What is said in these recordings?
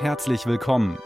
Herzlich willkommen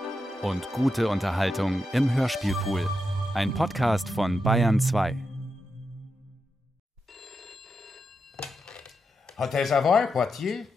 und gute Unterhaltung im Hörspielpool. Ein Podcast von Bayern 2. Hotel Savoy, Poitiers.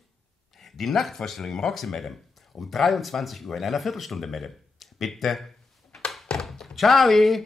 Die Nachtvorstellung im Roxy, Madame. Um 23 Uhr in einer Viertelstunde, Madame. Bitte. Charlie!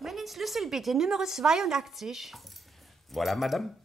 Meinen Schlüssel bitte, Nummer 82. Voilà, Madame.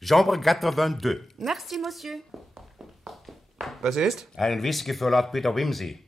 Chambre 82. Merci, Monsieur. Was ist? Einen Whisky für Lord Peter Wimsey.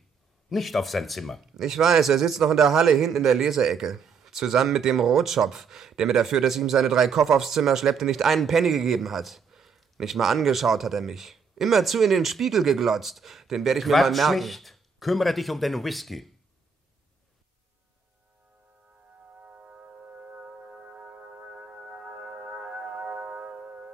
Nicht auf sein Zimmer. Ich weiß, er sitzt noch in der Halle hinten in der Leserecke. Zusammen mit dem Rotschopf, der mir dafür, dass ich ihm seine drei Koffer aufs Zimmer schleppte, nicht einen Penny gegeben hat. Nicht mal angeschaut hat er mich. Immerzu in den Spiegel geglotzt. Den werde ich mir mal Quatsch merken. nicht. Kümmere dich um den Whisky.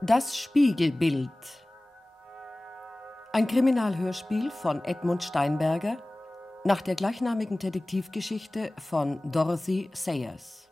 Das Spiegelbild. Ein Kriminalhörspiel von Edmund Steinberger nach der gleichnamigen Detektivgeschichte von Dorothy Sayers.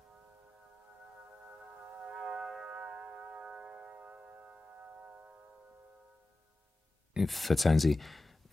Verzeihen Sie,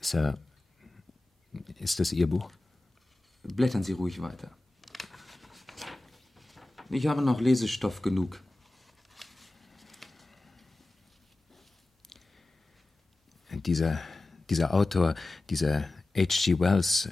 Sir, ist das Ihr Buch? Blättern Sie ruhig weiter. Ich habe noch Lesestoff genug. Dieser, dieser Autor, dieser H.G. Wells,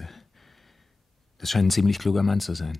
das scheint ein ziemlich kluger Mann zu sein.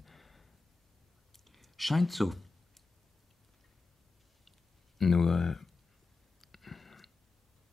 Scheint so. Nur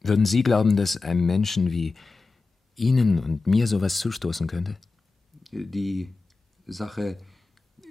würden Sie glauben, dass einem Menschen wie Ihnen und mir sowas zustoßen könnte? Die Sache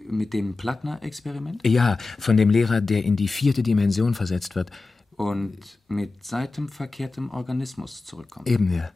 mit dem Plattner-Experiment? Ja, von dem Lehrer, der in die vierte Dimension versetzt wird. Und mit seitenverkehrtem Organismus zurückkommt. Eben ja.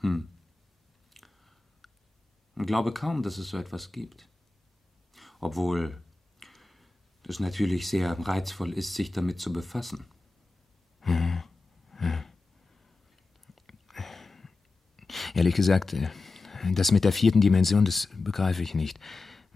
Hm. Und glaube kaum, dass es so etwas gibt. Obwohl es natürlich sehr reizvoll ist, sich damit zu befassen. Hm. Ja. Ehrlich gesagt, äh, das mit der vierten Dimension, das begreife ich nicht.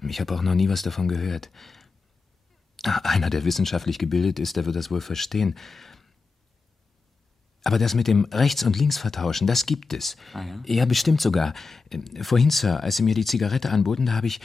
Ich habe auch noch nie was davon gehört. Einer, der wissenschaftlich gebildet ist, der wird das wohl verstehen. Aber das mit dem Rechts- und Linksvertauschen, das gibt es. Ah ja? Ja, bestimmt sogar. Vorhin, Sir, als Sie mir die Zigarette anboten, da habe ich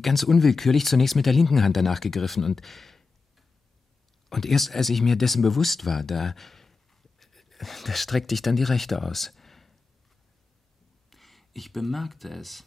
ganz unwillkürlich zunächst mit der linken Hand danach gegriffen und und erst als ich mir dessen bewusst war, da da streckte ich dann die rechte aus. Ich bemerkte es.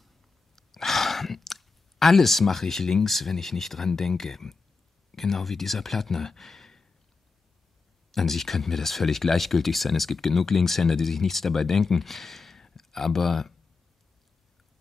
Alles mache ich links, wenn ich nicht dran denke. Genau wie dieser Plattner. An sich könnte mir das völlig gleichgültig sein. Es gibt genug Linkshänder, die sich nichts dabei denken. Aber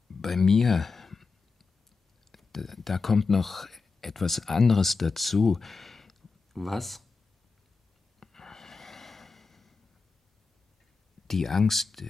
bei mir, da, da kommt noch etwas anderes dazu. Was? Die Angst,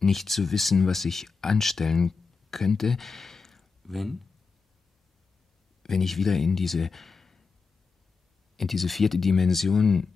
nicht zu wissen, was ich anstellen könnte. Wenn? Wenn ich wieder in diese in diese vierte Dimension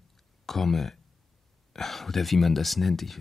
komme, oder wie man das nennt. Ich,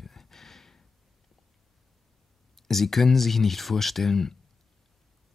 Sie können sich nicht vorstellen,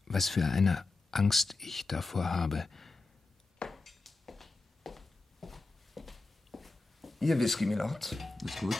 was für eine Angst ich davor habe. Ihr Whisky, Milord. Ist gut.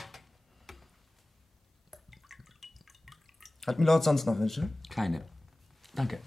Hat Milord sonst noch Wünsche? Keine. Danke.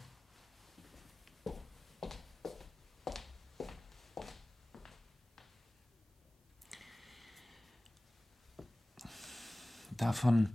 Davon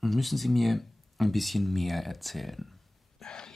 müssen Sie mir ein bisschen mehr erzählen.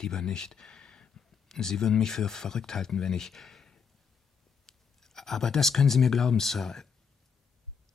Lieber nicht. Sie würden mich für verrückt halten, wenn ich. Aber das können Sie mir glauben, Sir.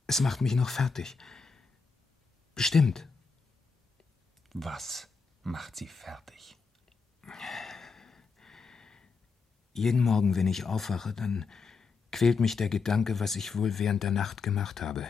Es macht mich noch fertig. Bestimmt. Was macht Sie fertig? Jeden Morgen, wenn ich aufwache, dann quält mich der Gedanke, was ich wohl während der Nacht gemacht habe.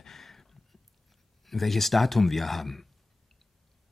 Welches Datum wir haben.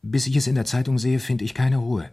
Bis ich es in der Zeitung sehe, finde ich keine Ruhe.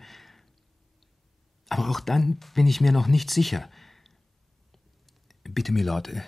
Aber auch dann bin ich mir noch nicht sicher. Bitte, Milord, äh,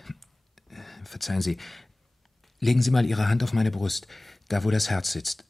verzeihen Sie, legen Sie mal Ihre Hand auf meine Brust, da wo das Herz sitzt,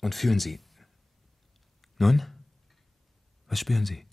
und fühlen Sie. Nun? Was spüren Sie?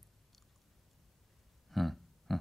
Hm. Hm.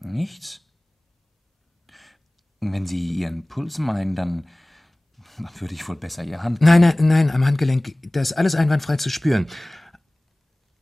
Nichts. Wenn Sie Ihren Puls meinen, dann Dann würde ich wohl besser Ihr Hand. Nein, nein, nein, am Handgelenk, da ist alles einwandfrei zu spüren.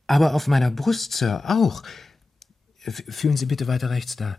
Aber auf meiner Brust, Sir, auch. F fühlen Sie bitte weiter rechts da.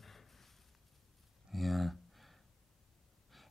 Ja.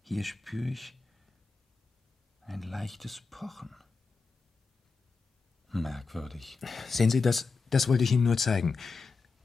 Hier spüre ich ein leichtes Pochen. Merkwürdig. Sehen Sie, das, das wollte ich Ihnen nur zeigen.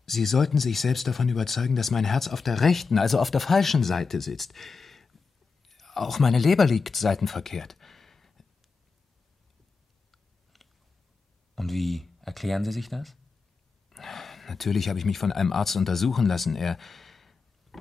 Sie sollten sich selbst davon überzeugen, dass mein Herz auf der rechten, also auf der falschen Seite sitzt. Auch meine Leber liegt seitenverkehrt. Und wie erklären Sie sich das? Natürlich habe ich mich von einem Arzt untersuchen lassen. Er,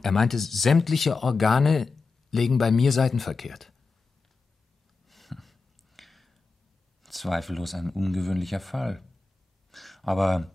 er meinte, sämtliche Organe legen bei mir seitenverkehrt. Zweifellos ein ungewöhnlicher Fall. Aber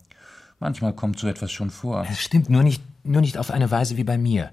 manchmal kommt so etwas schon vor. Es stimmt nur nicht, nur nicht auf eine Weise wie bei mir.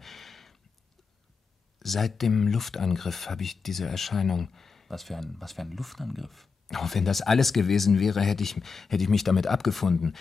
Seit dem Luftangriff habe ich diese Erscheinung. Was für ein, was für ein Luftangriff? Oh, wenn das alles gewesen wäre, hätte ich, hätte ich mich damit abgefunden.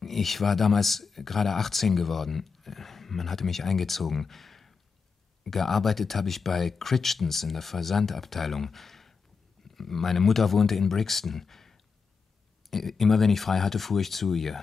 Ich war damals gerade 18 geworden. Man hatte mich eingezogen. Gearbeitet habe ich bei Crichtons in der Versandabteilung. Meine Mutter wohnte in Brixton. Immer wenn ich frei hatte, fuhr ich zu ihr.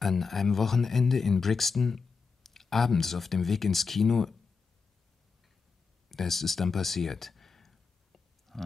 An einem Wochenende in Brixton, abends auf dem Weg ins Kino, das ist dann passiert.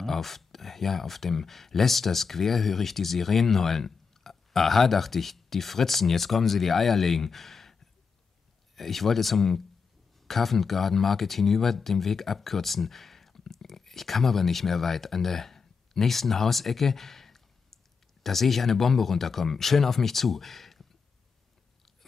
Auf, ja, auf dem Leicester Square höre ich die Sirenen heulen. Aha, dachte ich, die Fritzen, jetzt kommen sie die Eier legen. Ich wollte zum Covent Garden Market hinüber, den Weg abkürzen. Ich kam aber nicht mehr weit. An der nächsten Hausecke, da sehe ich eine Bombe runterkommen, schön auf mich zu.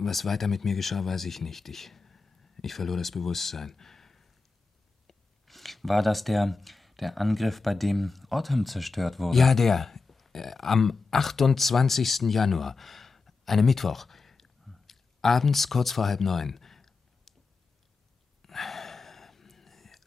Was weiter mit mir geschah, weiß ich nicht. Ich, ich verlor das Bewusstsein. War das der, der Angriff, bei dem Autumn zerstört wurde? Ja, der. Äh, am 28. Januar. Einem Mittwoch. Abends kurz vor halb neun.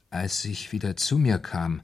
Als ich wieder zu mir kam,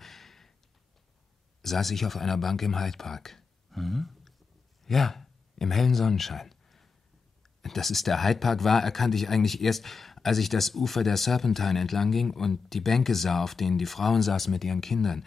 saß ich auf einer Bank im Hyde Park. Mhm. Ja, im hellen Sonnenschein. Dass es der Hyde Park war, erkannte ich eigentlich erst, als ich das Ufer der Serpentine entlang ging und die Bänke sah, auf denen die Frauen saßen mit ihren Kindern.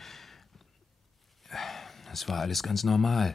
Das war alles ganz normal.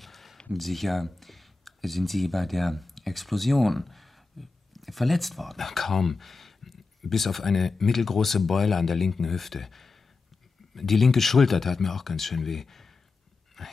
Sicher sind Sie bei der Explosion verletzt worden. Kaum. Bis auf eine mittelgroße Beule an der linken Hüfte. Die linke Schulter tat mir auch ganz schön weh.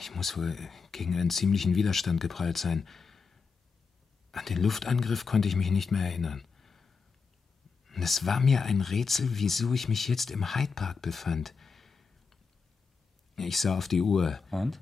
Ich muss wohl gegen einen ziemlichen Widerstand geprallt sein. An den Luftangriff konnte ich mich nicht mehr erinnern. Und es war mir ein Rätsel, wieso ich mich jetzt im Hyde Park befand. Ich sah auf die Uhr. Und?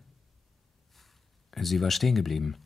Sie war stehen geblieben.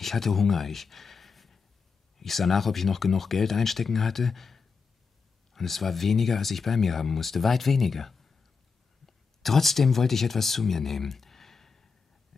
Ich hatte Hunger. Ich, ich sah nach, ob ich noch genug Geld einstecken hatte. Und es war weniger, als ich bei mir haben musste. Weit weniger. Trotzdem wollte ich etwas zu mir nehmen.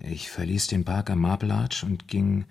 Ich verließ den Park am Marble Arch und ging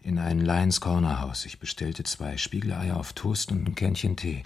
in ein Lions Corner Haus. Ich bestellte zwei Spiegeleier auf Toast und ein Kännchen Tee.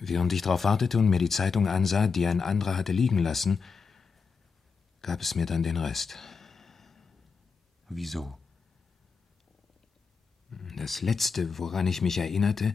Während ich darauf wartete und mir die Zeitung ansah, die ein anderer hatte liegen lassen, gab es mir dann den Rest. Wieso? Das Letzte, woran ich mich erinnerte,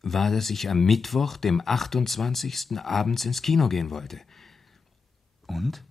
war, dass ich am Mittwoch, dem 28. abends ins Kino gehen wollte. Und?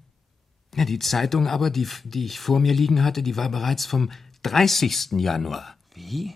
Ja, die Zeitung aber, die, die ich vor mir liegen hatte, die war bereits vom 30. Januar. Wie?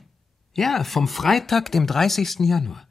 Ja, vom Freitag, dem 30. Januar.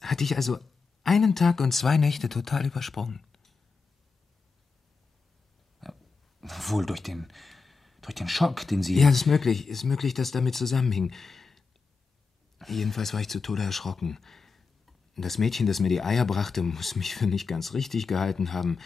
Hatte ich also einen Tag und zwei Nächte total übersprungen. Wohl durch den, durch den Schock, den Sie. Ja, ist möglich. Ist möglich, dass damit zusammenhing. Jedenfalls war ich zu Tode erschrocken. Das Mädchen, das mir die Eier brachte, muss mich für nicht ganz richtig gehalten haben.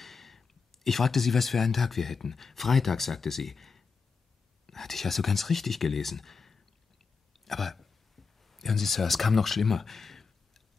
Ich fragte sie, was für einen Tag wir hätten. Freitag, sagte sie. Hatte ich also ganz richtig gelesen. Aber hören Sie, Sir, es kam noch schlimmer.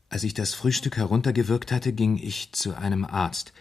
Als ich das Frühstück heruntergewirkt hatte, ging ich zu einem Arzt.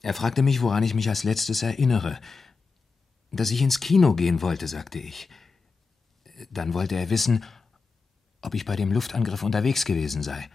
Er fragte mich, woran ich mich als letztes erinnere. Dass ich ins Kino gehen wollte, sagte ich. Dann wollte er wissen, ob ich bei dem Luftangriff unterwegs gewesen sei.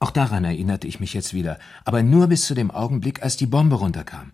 Auch daran erinnerte ich mich jetzt wieder, aber nur bis zu dem Augenblick, als die Bombe runterkam.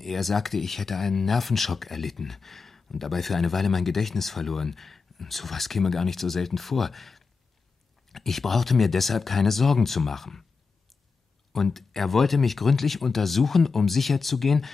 Er sagte, ich hätte einen Nervenschock erlitten und dabei für eine Weile mein Gedächtnis verloren. Sowas käme gar nicht so selten vor. Ich brauchte mir deshalb keine Sorgen zu machen. Und er wollte mich gründlich untersuchen, um sicherzugehen,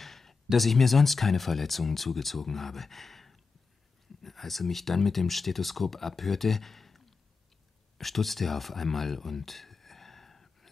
dass ich mir sonst keine Verletzungen zugezogen habe. Als er mich dann mit dem Stethoskop abhörte, stutzte er auf einmal und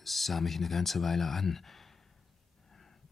sah mich eine ganze Weile an,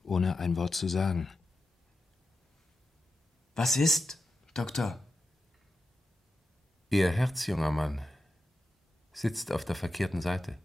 ohne ein Wort zu sagen. Was ist, Doktor? Ihr Herz, junger Mann, sitzt auf der verkehrten Seite.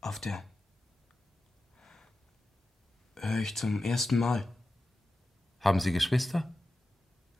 Auf der. Höre ich zum ersten Mal. Haben Sie Geschwister?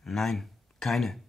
Nein, keine.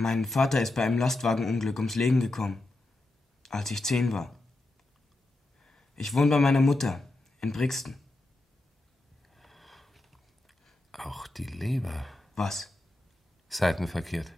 Mein Vater ist bei einem Lastwagenunglück ums Leben gekommen, als ich zehn war. Ich wohne bei meiner Mutter in Brixton. Auch die Leber. Was? Seitenverkehrt.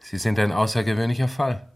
Sie sind ein außergewöhnlicher Fall.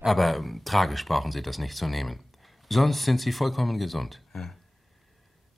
Aber ähm, tragisch brauchen Sie das nicht zu nehmen. Sonst sind Sie vollkommen gesund. Ja.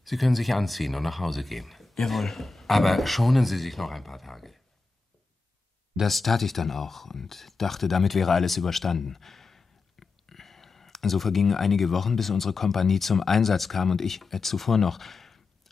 Sie können sich anziehen und nach Hause gehen. Jawohl. Aber schonen Sie sich noch ein paar Tage. Das tat ich dann auch und dachte, damit wäre alles überstanden. So vergingen einige Wochen, bis unsere Kompanie zum Einsatz kam und ich äh, zuvor noch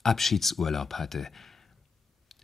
Abschiedsurlaub hatte.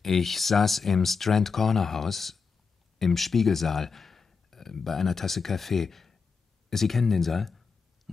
Ich saß im Strand Corner House, im Spiegelsaal, äh, bei einer Tasse Kaffee. Sie kennen den Saal?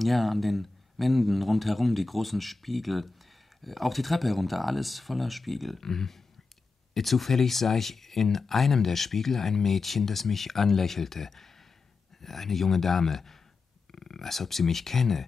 Ja, an den Wänden rundherum die großen Spiegel. Äh, Auch die Treppe herunter, alles voller Spiegel. Zufällig sah ich in einem der Spiegel ein Mädchen, das mich anlächelte. Eine junge Dame, als ob sie mich kenne.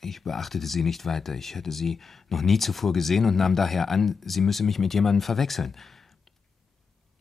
Ich beachtete sie nicht weiter. Ich hatte sie noch nie zuvor gesehen und nahm daher an, sie müsse mich mit jemandem verwechseln.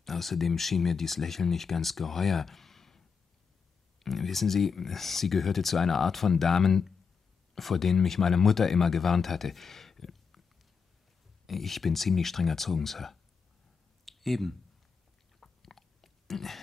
Außerdem schien mir dies Lächeln nicht ganz geheuer. Wissen Sie, sie gehörte zu einer Art von Damen, vor denen mich meine Mutter immer gewarnt hatte. Ich bin ziemlich streng erzogen, Sir. Eben.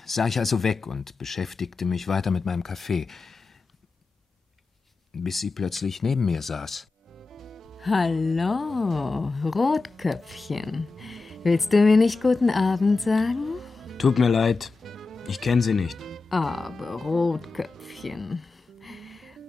Sah ich also weg und beschäftigte mich weiter mit meinem Kaffee, bis sie plötzlich neben mir saß. Hallo, Rotköpfchen. Willst du mir nicht guten Abend sagen? Tut mir leid, ich kenne sie nicht. Aber Rotköpfchen.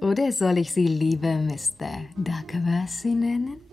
Oder soll ich Sie lieber Mr. Duckworthy nennen?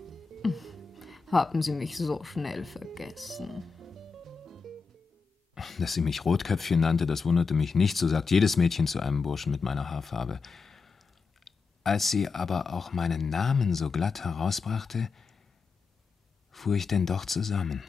Hm, Haben Sie mich so schnell vergessen? Dass sie mich Rotköpfchen nannte, das wunderte mich nicht, so sagt jedes Mädchen zu einem Burschen mit meiner Haarfarbe. Als sie aber auch meinen Namen so glatt herausbrachte, fuhr ich denn doch zusammen.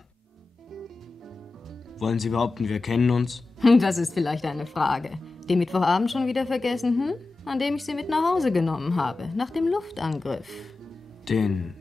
Wollen Sie behaupten, wir kennen uns? Das ist vielleicht eine Frage. Den Mittwochabend schon wieder vergessen, hm? An dem ich Sie mit nach Hause genommen habe, nach dem Luftangriff. Den.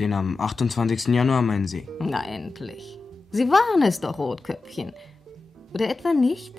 Den am 28. Januar, meinen Sie? Na endlich. Sie waren es doch, Rotköpfchen. Oder etwa nicht?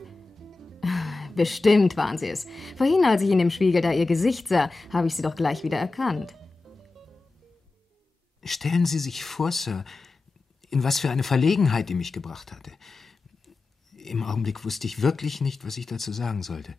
Bestimmt waren Sie es. Vorhin, als ich in dem Spiegel da Ihr Gesicht sah, habe ich Sie doch gleich wieder erkannt. Stellen Sie sich vor, Sir, in was für eine Verlegenheit die mich gebracht hatte. Im Augenblick wusste ich wirklich nicht, was ich dazu sagen sollte.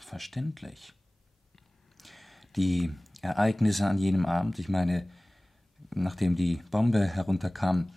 Verständlich. Die Ereignisse an jenem Abend, ich meine, nachdem die Bombe herunterkam,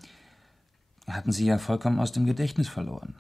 hatten Sie ja vollkommen aus dem Gedächtnis verloren.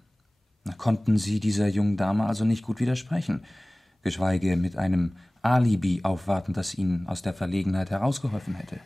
Konnten Sie dieser jungen Dame also nicht gut widersprechen, geschweige mit einem Alibi aufwarten, das Ihnen aus der Verlegenheit herausgeholfen hätte.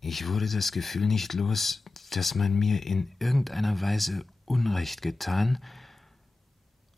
Ich wurde das Gefühl nicht los, dass man mir in irgendeiner Weise Unrecht getan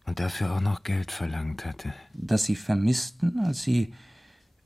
und dafür auch noch Geld verlangt hatte. Dass Sie vermissten, als Sie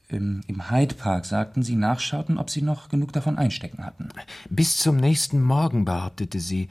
im, im Hyde Park sagten, Sie nachschauten, ob Sie noch genug davon einstecken hatten. Bis zum nächsten Morgen, behauptete sie,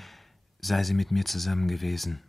sei sie mit mir zusammen gewesen.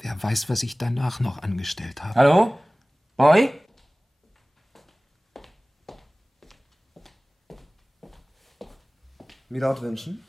Wer weiß, was ich danach noch angestellt habe. Hallo? Boy? Milord wünschen?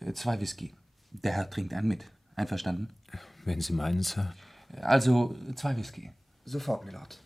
Äh, Zwei Whisky. Der Herr trinkt einen mit. Einverstanden? Wenn Sie meinen, Sir. Also zwei Whisky. Sofort, Milord.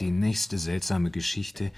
Die nächste seltsame Geschichte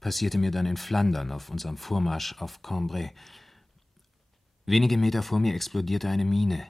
passierte mir dann in Flandern auf unserem Vormarsch auf Cambrai. Wenige Meter vor mir explodierte eine Mine,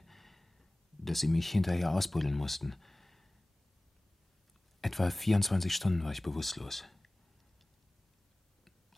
dass sie mich hinterher ausbuddeln mussten. Etwa 24 Stunden war ich bewusstlos.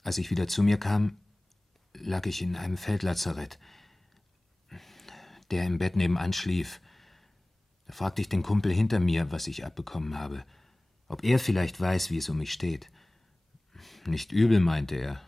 Als ich wieder zu mir kam, lag ich in einem Feldlazarett. Der im Bett nebenan schlief. Da fragte ich den Kumpel hinter mir, was ich abbekommen habe. Ob er vielleicht weiß, wie es um mich steht. Nicht übel, meinte er.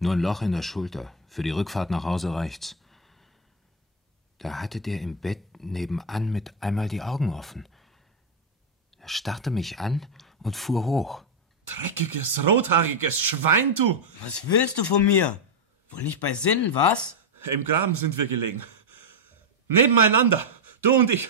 Nur ein Loch in der Schulter. Für die Rückfahrt nach Hause reicht's. Da hatte der im Bett nebenan mit einmal die Augen offen. Er starrte mich an und fuhr hoch. Dreckiges, rothaariges Schwein, du! Was willst du von mir? Wohl nicht bei Sinnen, was? Im Graben sind wir gelegen. Nebeneinander, du und ich.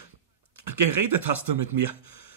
Geredet hast du mit mir.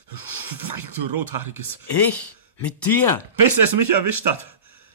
Schwein, du rothaariges. Ich? Mit dir? Bis es mich erwischt hat.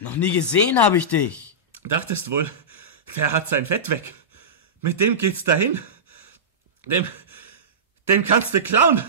Noch nie gesehen habe ich dich. Dachtest wohl, der hat sein Fett weg. Mit dem geht's dahin. Dem, dem kannst du klauen,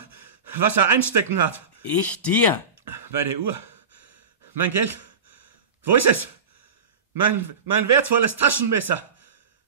was er einstecken hat. Ich dir? Bei der Uhr. Mein Geld. Wo ist es? Mein, mein wertvolles Taschenmesser.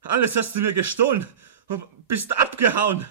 Alles hast du mir gestohlen und bist abgehauen.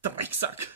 Drecksack.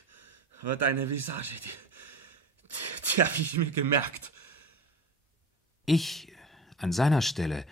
Aber deine Visage, die, die, die habe ich mir gemerkt. Ich an seiner Stelle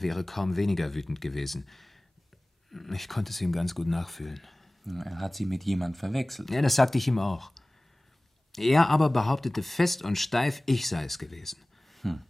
wäre kaum weniger wütend gewesen. Ich konnte es ihm ganz gut nachfühlen. Er hat sie mit jemand verwechselt. Ja, das sagte ich ihm auch. Er aber behauptete fest und steif, ich sei es gewesen. Hm.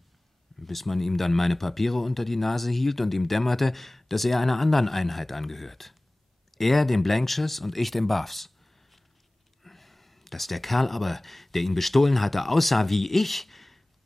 Bis man ihm dann meine Papiere unter die Nase hielt und ihm dämmerte, dass er einer anderen Einheit angehört. Er den Blankshires und ich den Buffs. Dass der Kerl aber, der ihn bestohlen hatte, aussah wie ich,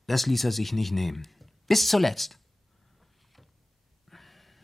das ließ er sich nicht nehmen. Bis zuletzt.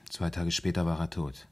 Zwei Tage später war er tot.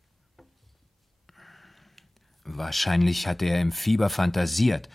Wahrscheinlich hatte er im Fieber fantasiert.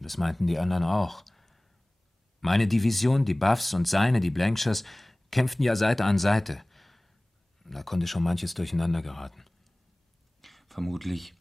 Das meinten die anderen auch. Meine Division, die Buffs und seine, die Blankshires, kämpften ja Seite an Seite. Da konnte schon manches durcheinander geraten. Vermutlich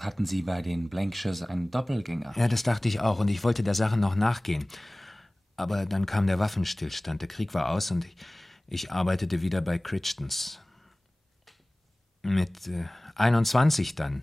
hatten Sie bei den Blankshires einen Doppelgänger. Ja, das dachte ich auch, und ich wollte der Sache noch nachgehen. Aber dann kam der Waffenstillstand, der Krieg war aus und ich, ich arbeitete wieder bei Crichtons. Mit äh, 21 dann,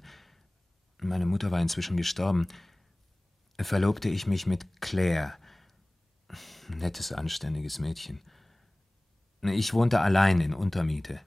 meine Mutter war inzwischen gestorben, verlobte ich mich mit Claire. Nettes, anständiges Mädchen. Ich wohnte allein in Untermiete.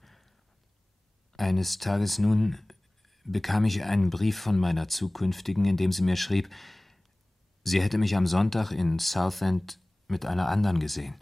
Eines Tages nun bekam ich einen Brief von meiner zukünftigen, in dem sie mir schrieb, sie hätte mich am Sonntag in Southend mit einer anderen gesehen.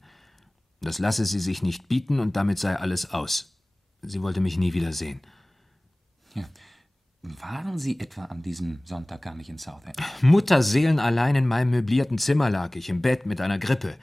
Das lasse sie sich nicht bieten und damit sei alles aus. Sie wollte mich nie wieder sehen. Ja. Waren Sie etwa an diesem Sonntag gar nicht in Southend? Mutterseelen allein in meinem möblierten Zimmer lag ich, im Bett mit einer Grippe.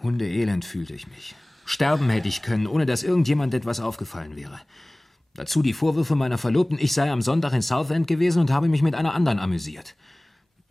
Hundeelend fühlte ich mich. Sterben hätte ich können, ohne dass irgendjemand etwas aufgefallen wäre. Dazu die Vorwürfe meiner Verlobten, ich sei am Sonntag in Southend gewesen und habe mich mit einer anderen amüsiert.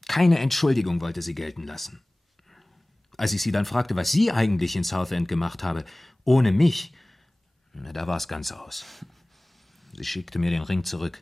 Keine Entschuldigung wollte sie gelten lassen. Als ich sie dann fragte, was sie eigentlich in Southend gemacht habe, ohne mich, da war es ganz aus. Sie schickte mir den Ring zurück.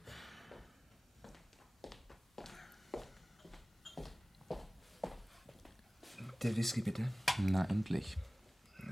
Der Whisky, bitte. Na, endlich.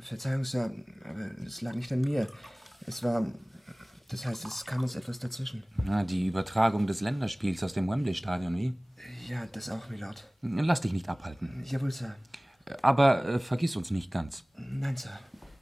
Verzeihung, Sir, aber es lag nicht an mir. Es war. Das heißt, es kam uns etwas dazwischen. Na, die Übertragung des Länderspiels aus dem Wembley-Stadion, wie? Ja, das auch, Milord. Lass dich nicht abhalten. Jawohl, Sir. Aber äh, vergiss uns nicht ganz. Nein, Sir.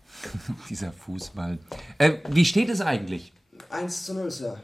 Dieser Fußball. Äh, wie steht es eigentlich? 1 zu 0, Sir.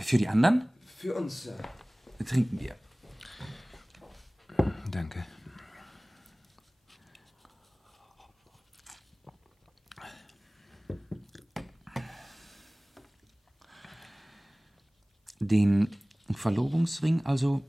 Für die anderen? Für uns, Sir. Trinken wir. Danke. Den Verlobungsring also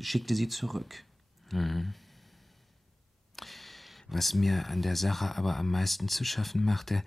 schickte sie zurück. Mhm. Was mir an der Sache aber am meisten zu schaffen machte,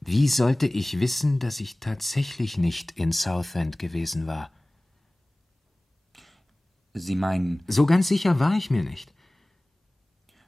wie sollte ich wissen, dass ich tatsächlich nicht in Southend gewesen war? Sie meinen. So ganz sicher war ich mir nicht.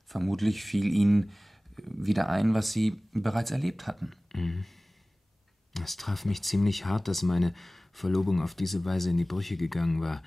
Vermutlich fiel Ihnen wieder ein, was Sie bereits erlebt hatten. Mhm. Es traf mich ziemlich hart, dass meine Verlobung auf diese Weise in die Brüche gegangen war.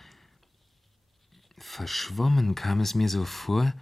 Verschwommen kam es mir so vor,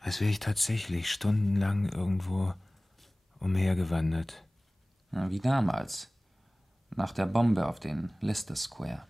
als wäre ich tatsächlich stundenlang irgendwo umhergewandert. Ja, wie damals. Nach der Bombe auf den Leicester Square.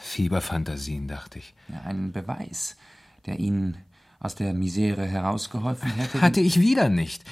Fieberfantasien, dachte ich. Ja, ein Beweis, der Ihnen aus der Misere herausgeholfen hätte? Hatte ich wieder nicht.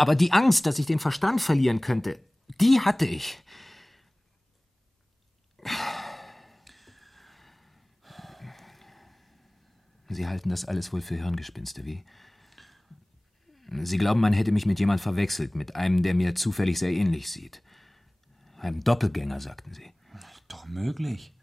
Aber die Angst, dass ich den Verstand verlieren könnte, die hatte ich. Sie halten das alles wohl für Hirngespinste, wie? Sie glauben, man hätte mich mit jemand verwechselt, mit einem, der mir zufällig sehr ähnlich sieht. Einem Doppelgänger, sagten Sie. Doch möglich.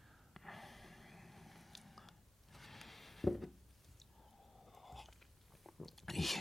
Ich,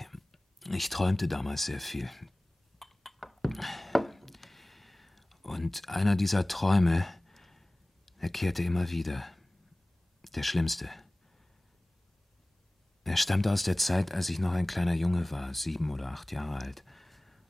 ich träumte damals sehr viel. Und einer dieser Träume, er kehrte immer wieder. Der schlimmste. Er stammte aus der Zeit, als ich noch ein kleiner Junge war, sieben oder acht Jahre alt,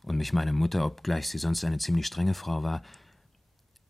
und mich meine Mutter, obgleich sie sonst eine ziemlich strenge Frau war,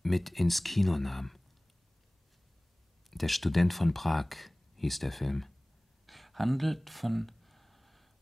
mit ins Kino nahm. Der Student von Prag hieß der Film. Handelt von,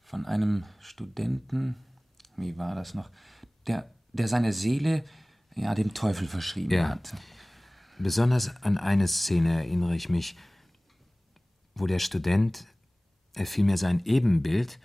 von einem Studenten, wie war das noch, der, der seine Seele ja dem Teufel verschrieben Ja. hat. Besonders an eine Szene erinnere ich mich, wo der Student, er vielmehr sein Ebenbild,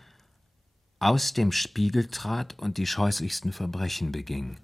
aus dem Spiegel trat und die scheußlichsten Verbrechen beging.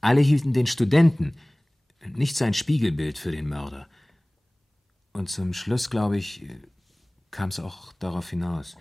Alle hielten den Studenten, nicht sein Spiegelbild für den Mörder. Und zum Schluss, glaube ich, kam es auch darauf hinaus.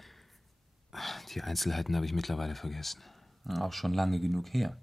Die Einzelheiten habe ich mittlerweile vergessen. Auch schon lange genug her.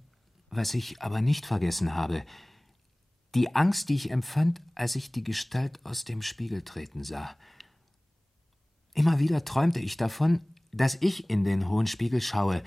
Was ich aber nicht vergessen habe, die Angst, die ich empfand, als ich die Gestalt aus dem Spiegel treten sah. Immer wieder träumte ich davon, dass ich in den hohen Spiegel schaue,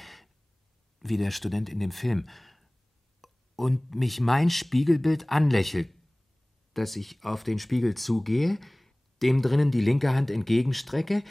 wie der Student in dem Film, und mich mein Spiegelbild anlächelt, dass ich auf den Spiegel zugehe, dem drinnen die linke Hand entgegenstrecke,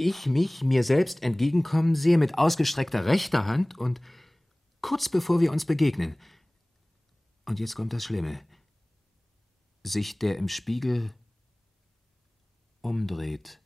ich mich mir selbst entgegenkommen sehe mit ausgestreckter rechter Hand und kurz bevor wir uns begegnen. Und jetzt kommt das Schlimme. Sich der im Spiegel umdreht,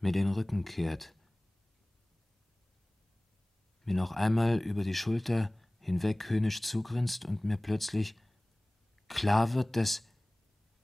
mir den Rücken kehrt, mir noch einmal über die Schulter hinweg höhnisch zugrinst und mir plötzlich klar wird, dass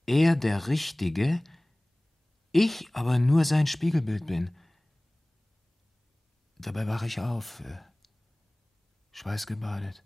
er der Richtige, ich aber nur sein Spiegelbild bin. Dabei wache ich auf, äh, schweißgebadet.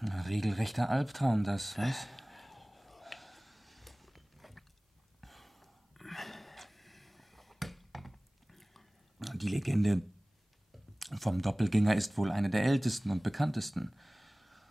Ein regelrechter Albtraum, das, was? Die Legende vom Doppelgänger ist wohl eine der ältesten und bekanntesten.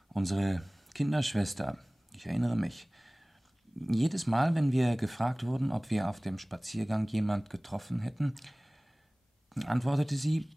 Unsere Kinderschwester, ich erinnere mich, jedes Mal, wenn wir gefragt wurden, ob wir auf dem Spaziergang jemand getroffen hätten, antwortete sie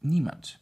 niemand,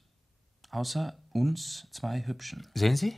außer uns zwei Hübschen. Sehen Sie?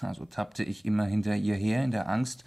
Also tappte ich immer hinter ihr her in der Angst,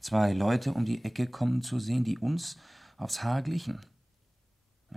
zwei Leute um die Ecke kommen zu sehen, die uns aufs Haar glichen.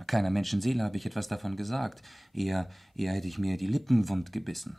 Keiner Menschenseele habe ich etwas davon gesagt. Eher, eher hätte ich mir die Lippen wund gebissen.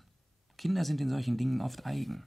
Kinder sind in solchen Dingen oft eigen.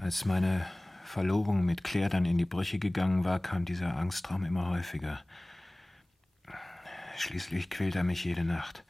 Als meine Verlobung mit Claire dann in die Brüche gegangen war, kam dieser Angsttraum immer häufiger. Schließlich quält er mich jede Nacht.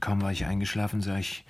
Kaum war ich eingeschlafen, sah ich,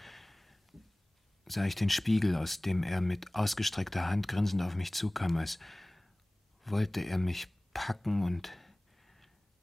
sah ich den Spiegel, aus dem er mit ausgestreckter Hand grinsend auf mich zukam, als wollte er mich packen und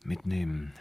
mitnehmen.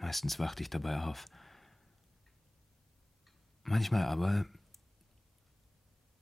Meistens wachte ich dabei auf. Manchmal aber,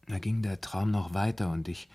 da ging der Traum noch weiter und ich,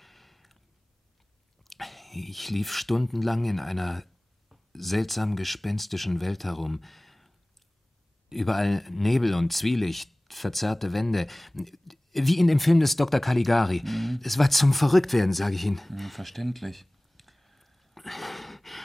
ich lief stundenlang in einer seltsam gespenstischen Welt herum. Überall Nebel und Zwielicht, verzerrte Wände. Wie in dem Film des Dr. Caligari. Es war zum Verrücktwerden, sage ich Ihnen. Ja, verständlich.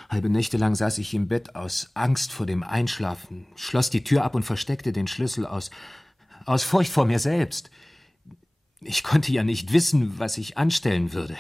Halbe Nächte lang saß ich im Bett aus Angst vor dem Einschlafen, schloss die Tür ab und versteckte den Schlüssel aus, aus Furcht vor mir selbst. Ich konnte ja nicht wissen, was ich anstellen würde.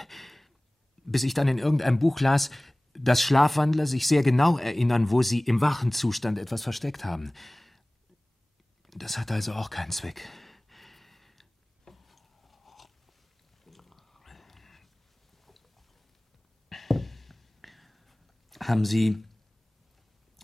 Bis ich dann in irgendeinem Buch las, dass Schlafwandler sich sehr genau erinnern, wo sie im wachen Zustand etwas versteckt haben. Das hatte also auch keinen Zweck. Haben Sie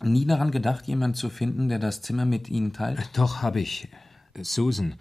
nie daran gedacht, jemanden zu finden, der das Zimmer mit Ihnen teilt? Doch, habe ich. Susan.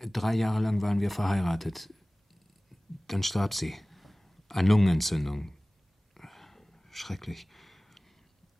Drei Jahre lang waren wir verheiratet. Dann starb sie. An Lungenentzündung. Schrecklich.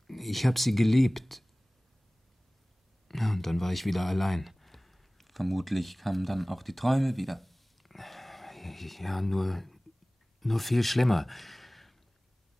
Ich habe sie geliebt. Ja, und dann war ich wieder allein. Vermutlich kamen dann auch die Träume wieder. Ja, nur, nur viel schlimmer.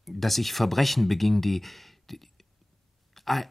Dass ich Verbrechen beging, die, die.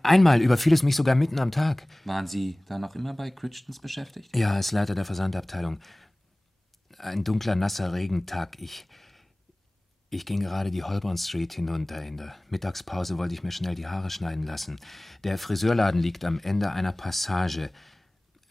Einmal überfiel es mich sogar mitten am Tag. Waren Sie da noch immer bei Crichtons beschäftigt? Ja, als Leiter der Versandabteilung. Ein dunkler, nasser Regentag. Ich. Ich ging gerade die Holborn Street hinunter. In der Mittagspause wollte ich mir schnell die Haare schneiden lassen. Der Friseurladen liegt am Ende einer Passage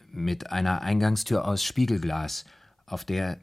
mit einer Eingangstür aus Spiegelglas, auf der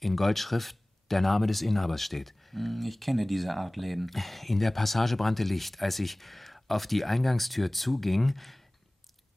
in Goldschrift der Name des Inhabers steht. Hm, ich kenne diese Art Läden. In der Passage brannte Licht. Als ich auf die Eingangstür zuging,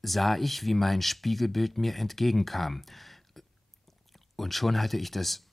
sah ich, wie mein Spiegelbild mir entgegenkam. Und schon hatte ich das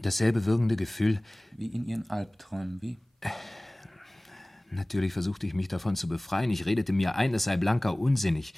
dasselbe wirkende Gefühl. Wie in Ihren Albträumen, wie? Natürlich versuchte ich mich davon zu befreien. Ich redete mir ein, es sei blanker unsinnig.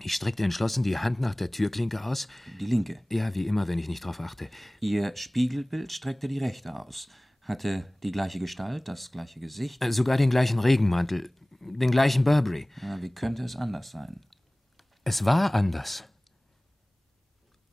Ich streckte entschlossen die Hand nach der Türklinke aus. Die linke? Ja, wie immer, wenn ich nicht drauf achte. Ihr Spiegelbild streckte die rechte aus. Hatte die gleiche Gestalt, das gleiche Gesicht? Äh, sogar den gleichen Regenmantel, den gleichen Burberry. Ja, wie könnte es anders sein? Es war anders.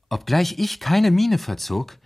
Obgleich ich keine Miene verzog,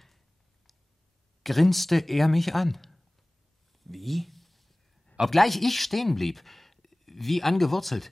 grinste er mich an. Wie? Obgleich ich stehen blieb, wie angewurzelt,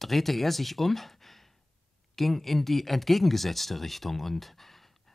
drehte er sich um, ging in die entgegengesetzte Richtung und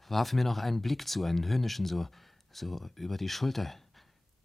warf mir noch einen Blick zu, einen höhnischen, so, so über die Schulter.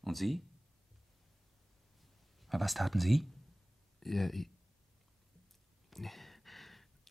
Und Sie? Was taten Sie? Ja,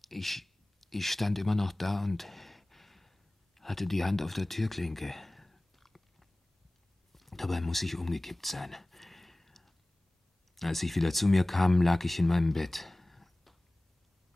ich, ich stand immer noch da und hatte die Hand auf der Türklinke. Dabei muss ich umgekippt sein. Als ich wieder zu mir kam, lag ich in meinem Bett.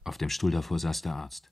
Auf dem Stuhl davor saß der Arzt.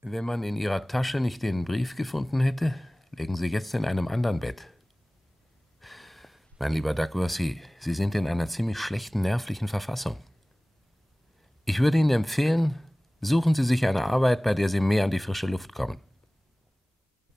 Wenn man in Ihrer Tasche nicht den Brief gefunden hätte, legen Sie jetzt in einem anderen Bett. Mein lieber Douglas, Sie, Sie sind in einer ziemlich schlechten nervlichen Verfassung. Ich würde Ihnen empfehlen, suchen Sie sich eine Arbeit, bei der Sie mehr an die frische Luft kommen.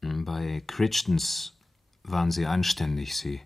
Bei Crichtons waren Sie anständig. Sie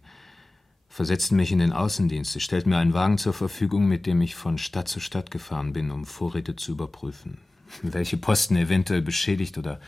versetzten mich in den Außendienst. Sie stellten mir einen Wagen zur Verfügung, mit dem ich von Stadt zu Stadt gefahren bin, um Vorräte zu überprüfen. Welche Posten eventuell beschädigt oder,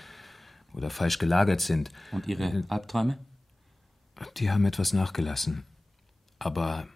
oder falsch gelagert sind. Und Ihre Albträume? Die haben etwas nachgelassen. Aber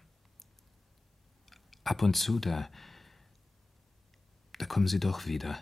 ab und zu, da, da kommen sie doch wieder.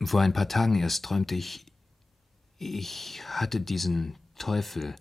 Vor ein paar Tagen erst träumte ich, ich hatte diesen Teufel,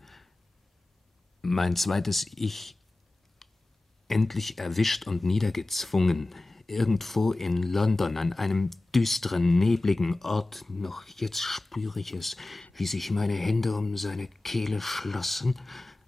mein zweites Ich, endlich erwischt und niedergezwungen, irgendwo in London, an einem düsteren, nebligen Ort. Noch jetzt spüre ich es, wie sich meine Hände um seine Kehle schlossen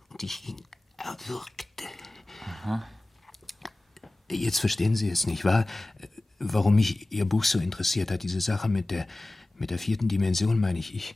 und ich ihn erwürgte. Aha. Jetzt verstehen Sie es nicht wahr? Warum mich Ihr Buch so interessiert hat, diese Sache mit der, mit der vierten Dimension, meine ich. Ich,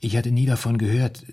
ich hatte nie davon gehört.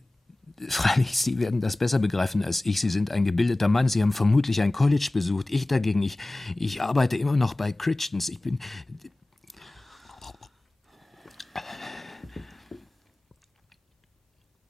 Freilich, Sie werden das besser begreifen als ich. Sie sind ein gebildeter Mann. Sie haben vermutlich ein College besucht. Ich dagegen, ich, ich arbeite immer noch bei Crichtons. Ich bin.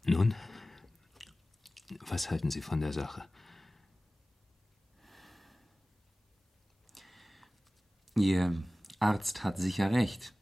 Nun, was halten Sie von der Sache? Ihr Arzt hat sicher recht.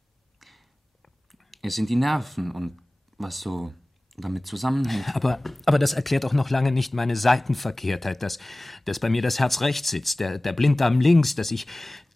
Es sind die Nerven und was so damit zusammenhängt. Aber, aber das erklärt auch noch lange nicht meine Seitenverkehrtheit, dass, dass bei mir das Herz rechts sitzt, der, der Blinddarm links, dass ich,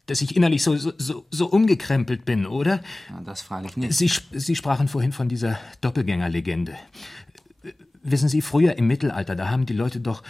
dass ich innerlich so, so, so umgekrempelt bin, oder? Ja, das freilich nicht. Sie, Sie sprachen vorhin von dieser Doppelgängerlegende. Wissen Sie, früher im Mittelalter, da haben die Leute doch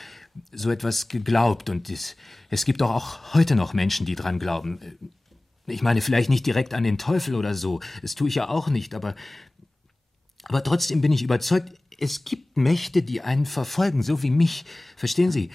so etwas geglaubt und es, es gibt doch auch heute noch Menschen, die dran glauben. Ich meine, vielleicht nicht direkt an den Teufel oder so, das tue ich ja auch nicht, aber aber trotzdem bin ich überzeugt, es gibt Mächte, die einen verfolgen, so wie mich. Verstehen Sie?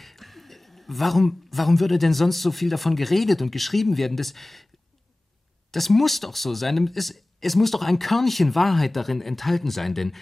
Warum, warum würde denn sonst so viel davon geredet und geschrieben werden? Das, das muss doch so sein. Es, es muss doch ein Körnchen Wahrheit darin enthalten sein, denn.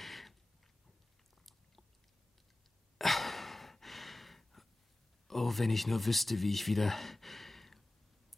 Oh, wenn ich nur wüsste, wie ich wieder.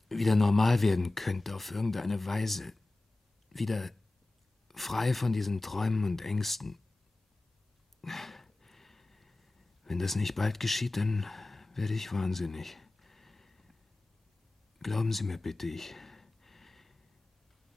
wieder normal werden könnte auf irgendeine Weise. wieder frei von diesen Träumen und Ängsten. Wenn das nicht bald geschieht, dann werde ich wahnsinnig. Glauben Sie mir bitte, ich.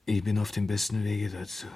Ich bin auf dem besten Wege dazu.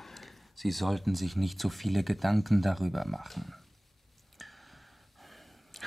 Sie sollten sich nicht so viele Gedanken darüber machen.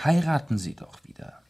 Heiraten Sie doch wieder.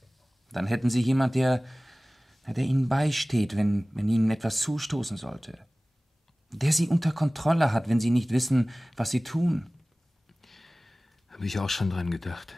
Dann hätten Sie jemand, der, der Ihnen beisteht, wenn, wenn Ihnen etwas zustoßen sollte. Der Sie unter Kontrolle hat, wenn Sie nicht wissen, was Sie tun. Habe ich auch schon dran gedacht.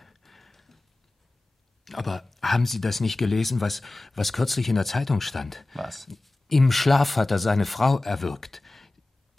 Aber haben Sie das nicht gelesen, was, was kürzlich in der Zeitung stand? Was? Im Schlaf hat er seine Frau erwürgt.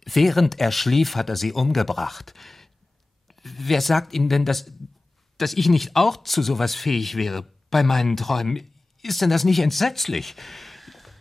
Während er schlief, hat er sie umgebracht. Wer sagt Ihnen denn, dass, dass ich nicht auch zu sowas fähig wäre bei meinen Träumen? Ist denn das nicht entsetzlich?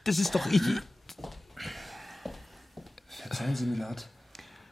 Das ist doch ich. Verzeihen Sie, Milord.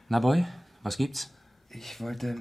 Na, Boy, was gibt's? Ich wollte.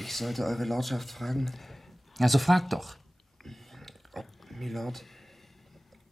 Ich sollte Eure Lordschaft fragen. Also frag doch. Ob Milord.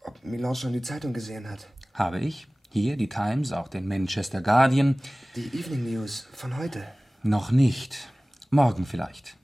Ob Milord schon die Zeitung gesehen hat. Habe ich. Hier die Times, auch den Manchester Guardian. Die Evening News von heute. Noch nicht. Morgen vielleicht.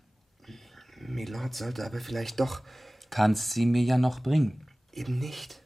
Milord sollte aber vielleicht doch. Kannst sie mir ja noch bringen. Eben nicht.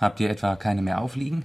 Habt ihr etwa keine mehr aufliegen?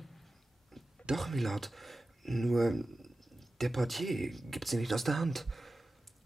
Doch, Milord. Nur der Portier gibt sie nicht aus der Hand.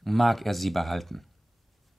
Mag er sie behalten?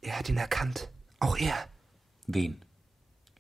Er hat ihn erkannt. Auch er. Wen?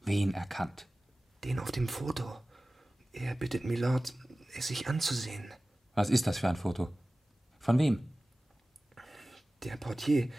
Wen erkannt? Den auf dem Foto. Er bittet Milord, es sich anzusehen. Was ist das für ein Foto? Von wem? Der Portier.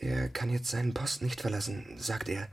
Er kann jetzt seinen Post nicht verlassen, sagt er.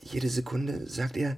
Jede Sekunde, sagt er,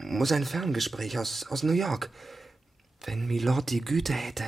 muss ein Ferngespräch aus, aus New York. Wenn Milord die Güte hätte.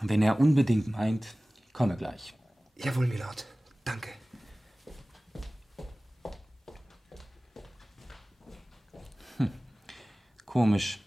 Wenn er unbedingt meint, komme gleich. Jawohl, Milord. Danke. Hm. Komisch.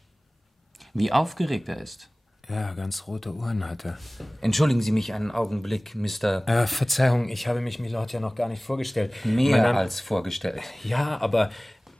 Wie aufgeregt er ist. Ja, ganz rote Ohren hat er. Entschuldigen Sie mich einen Augenblick, Mr. Äh, Verzeihung, ich habe mich Milord ja noch gar nicht vorgestellt. Mehr als vorgestellt. Ja, aber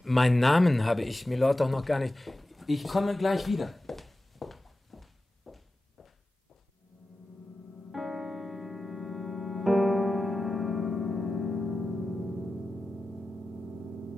meinen Namen habe ich Milord doch noch gar nicht. Ich komme gleich wieder.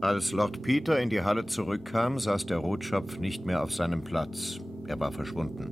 Als Lord Peter in die Halle zurückkam, saß der Rotschopf nicht mehr auf seinem Platz. Er war verschwunden.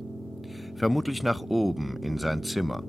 Vermutlich nach oben in sein Zimmer.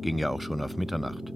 Ging ja auch schon auf Mitternacht.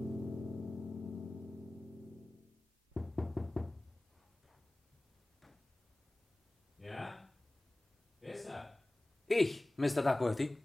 Ich, Mr. Duckworthy.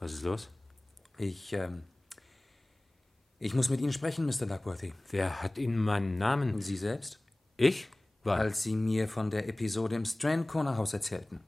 Was ist los? Ich, ähm. Ich muss mit Ihnen sprechen, Mr. Duckworthy. Wer hat Ihnen meinen Namen? Sie selbst? Ich? Wann? Als Sie mir von der Episode im Strand Corner Haus erzählten.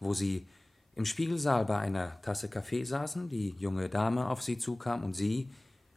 Wo Sie im Spiegelsaal bei einer Tasse Kaffee saßen, die junge Dame auf Sie zukam und Sie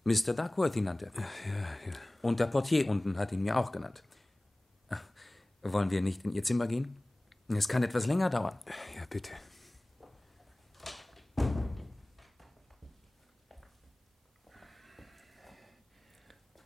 Mr. Duckworthy nannte. Ja, ja. Und der Portier unten hat ihn mir auch genannt. Wollen wir nicht in Ihr Zimmer gehen? Es kann etwas länger dauern. Ja, bitte.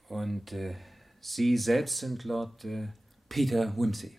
Und äh, Sie selbst sind Lord äh, Peter Wimsey.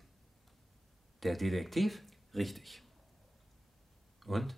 der Detektiv? Richtig. Und?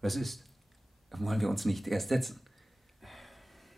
Was ist? Wollen wir uns nicht erst setzen?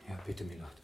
Ja, bitte, Milord.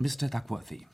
Mr. Duckworthy.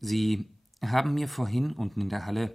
Sie haben mir vorhin unten in der Halle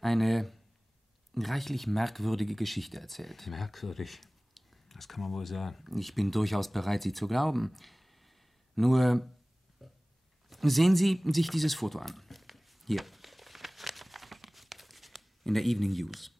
eine reichlich merkwürdige Geschichte erzählt. Merkwürdig. Das kann man wohl sagen. Ich bin durchaus bereit, Sie zu glauben. Nur sehen Sie sich dieses Foto an. Hier. In der Evening News.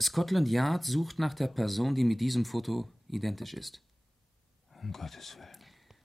Scotland Yard sucht nach der Person, die mit diesem Foto identisch ist. Um Gottes Willen.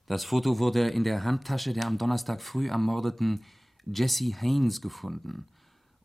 Das Foto wurde in der Handtasche der am Donnerstag früh ermordeten Jesse Haynes gefunden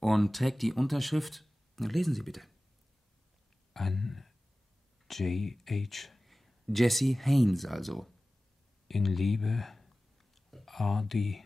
und trägt die Unterschrift. Lesen Sie bitte. An J.H. Jesse Haynes also. In Liebe, R.D.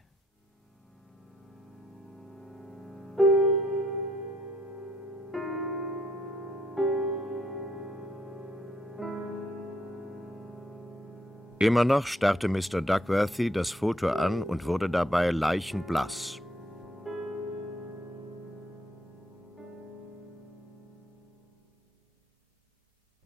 Immer noch starrte Mr. Duckworthy das Foto an und wurde dabei leichenblass.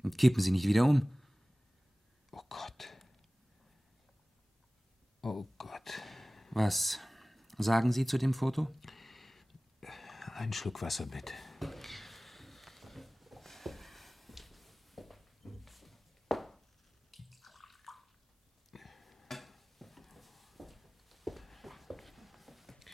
Und kippen Sie nicht wieder um. Oh Gott. Oh Gott. Was sagen Sie zu dem Foto? Ein Schluck Wasser, bitte.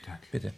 Danke. Bitte.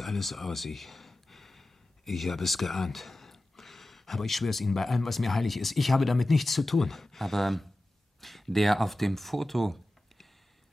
Alles aus. Ich, ich habe es geahnt. Aber ich schwöre es Ihnen bei allem, was mir heilig ist. Ich habe damit nichts zu tun. Aber der auf dem Foto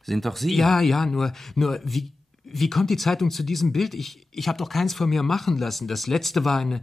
sind doch Sie. Ja, ja, nur, nur wie, wie kommt die Zeitung zu diesem Bild? Ich, ich habe doch keins von mir machen lassen. Das letzte war eine,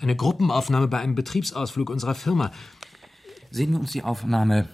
eine Gruppenaufnahme bei einem Betriebsausflug unserer Firma. Sehen wir uns die Aufnahme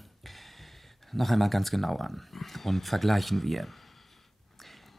noch einmal ganz genau an und vergleichen wir.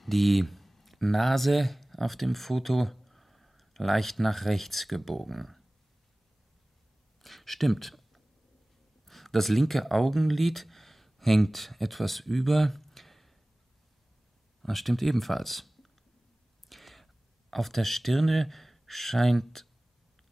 Die Nase auf dem Foto leicht nach rechts gebogen. Stimmt. Das linke Augenlid hängt etwas über. Das stimmt ebenfalls. Auf der Stirne scheint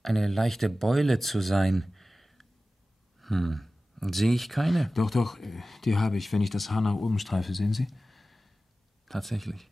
eine leichte Beule zu sein. Hm. Sehe ich keine? Doch, doch, äh, die habe ich, wenn ich das Haar nach oben streife, sehen Sie? Tatsächlich.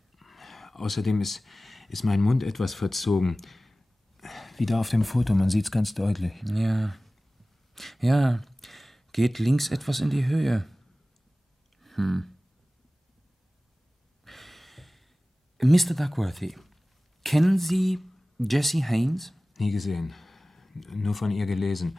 Außerdem ist, ist mein Mund etwas verzogen. Wieder auf dem Foto, man sieht es ganz deutlich. Ja. Ja, geht links etwas in die Höhe. Hm. Mr. Duckworthy, kennen Sie Jessie Haynes? Nie gesehen. Nur von ihr gelesen.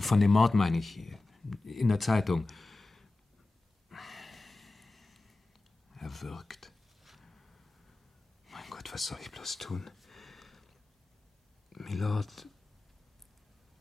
Von dem Mord meine ich. In der Zeitung. Er wirkt. Gott, was soll ich bloß tun? Milord,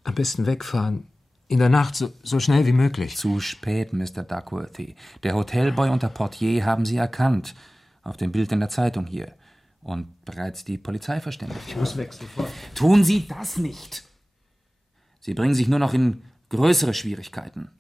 am besten wegfahren. In der Nacht, so, so schnell wie möglich. Zu spät, Mr. Duckworthy. Der Hotelboy und der Portier haben Sie erkannt. Auf dem Bild in der Zeitung hier. Und bereits die Polizei verständigt. Ich muss weg sofort. Tun Sie das nicht! Sie bringen sich nur noch in größere Schwierigkeiten.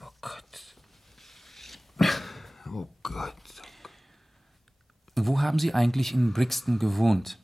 Oh Gott. Oh Gott. Wo haben Sie eigentlich in Brixton gewohnt?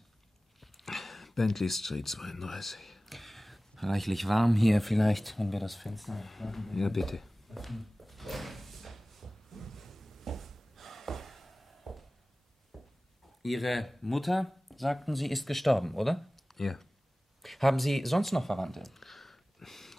Bentley Street 32. Reichlich warm hier, vielleicht, wenn wir das Fenster. Ja, bitte. Ihre Mutter, sagten Sie, ist gestorben, oder? Ja. Haben Sie sonst noch Verwandte?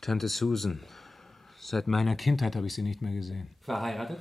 Tante Susan. Seit meiner Kindheit habe ich sie nicht mehr gesehen. Verheiratet?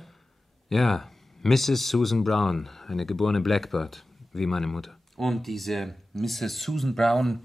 Ja, Mrs. Susan Brown, eine geborene Blackbird, wie meine Mutter. Und diese Mrs. Susan Brown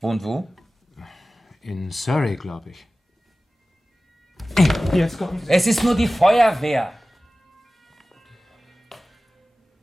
wohnt wo? In Surrey, glaube ich. Jetzt kommt Es ist nur die Feuerwehr.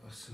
Ach so.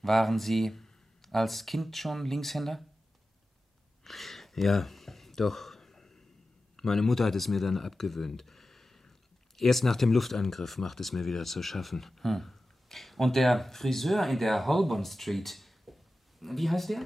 Waren Sie als Kind schon Linkshänder? Ja, doch. Meine Mutter hat es mir dann abgewöhnt. Erst nach dem Luftangriff macht es mir wieder zu schaffen. Hm. Und der Friseur in der Holborn Street, wie heißt der?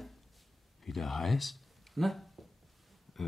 Wie der heißt? Na? Äh,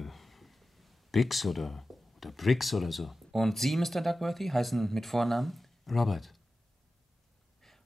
Bix oder, oder Briggs oder so. Und Sie, Mr. Duckworthy, heißen mit Vornamen? Robert.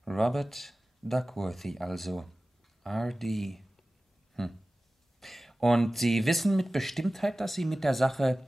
Robert Duckworthy, also. R.D. Und Sie wissen mit Bestimmtheit, dass Sie mit der Sache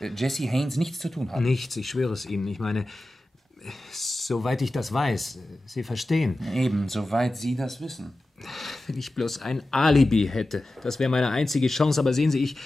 äh, Jesse Haynes nichts zu tun haben? Nichts, ich schwöre es Ihnen. Ich meine, soweit ich das weiß, Sie verstehen. Eben, soweit Sie das wissen. Wenn ich bloß ein Alibi hätte, das wäre meine einzige Chance. Aber sehen Sie, ich,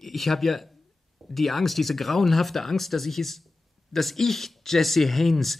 ich habe ja die Angst, diese grauenhafte Angst, dass ich es, dass ich Jesse Haynes.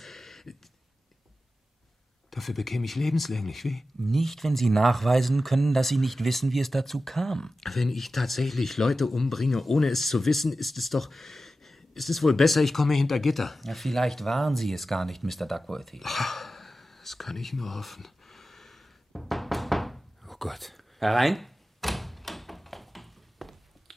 Dafür bekäme ich lebenslänglich, wie? Nicht, wenn Sie nachweisen können, dass Sie nicht wissen, wie es dazu kam. Wenn ich tatsächlich Leute umbringe, ohne es zu wissen, ist es doch. Ist es wohl besser, ich komme hinter Gitter. Ja, vielleicht waren Sie es gar nicht, Mr. Duckworthy. Das kann ich nur hoffen. Oh Gott. Herein.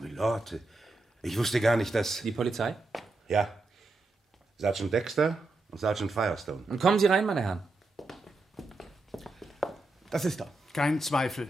Milord, ich wusste gar nicht, dass... Die Polizei? Ja. Sergeant Dexter und Sergeant Firestone. Und kommen Sie rein, meine Herren. Das ist er. Kein Zweifel.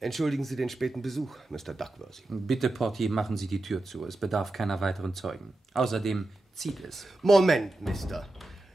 Entschuldigen Sie den späten Besuch, Mr. Duckworthy. Bitte, Portier, machen Sie die Tür zu. Es bedarf keiner weiteren Zeugen. Außerdem zieht es. Moment, Mister.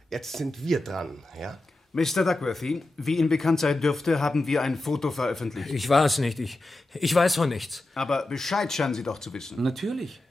Jetzt sind wir dran, ja? Mr. Duckworthy, wie Ihnen bekannt sein dürfte, haben wir ein Foto veröffentlicht. Ich war es nicht. Ich, ich weiß von nichts. Aber Bescheid scheinen Sie doch zu wissen. Natürlich.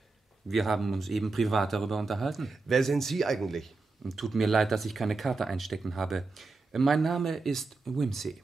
Wir haben uns eben privat darüber unterhalten. Wer sind Sie eigentlich? Tut mir leid, dass ich keine Karte einstecken habe. Mein Name ist Wimsey.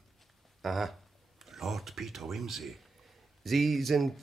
Aha. Lord Peter Wimsey. Sie sind.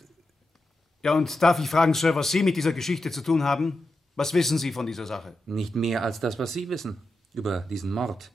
Ja, und darf ich fragen, Sir, was Sie mit dieser Geschichte zu tun haben? Was wissen Sie von dieser Sache? Nicht mehr als das, was Sie wissen. Über diesen Mord.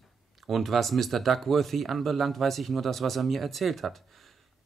Und was Mr. Duckworthy anbelangt, weiß ich nur das, was er mir erzählt hat.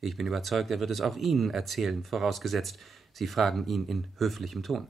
Ich bin überzeugt, er wird es auch Ihnen erzählen, vorausgesetzt, Sie fragen ihn in höflichem Ton.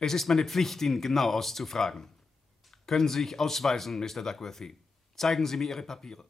Es ist meine Pflicht, ihn genau auszufragen. Können Sie sich ausweisen, Mr. Duckworthy? Zeigen Sie mir Ihre Papiere.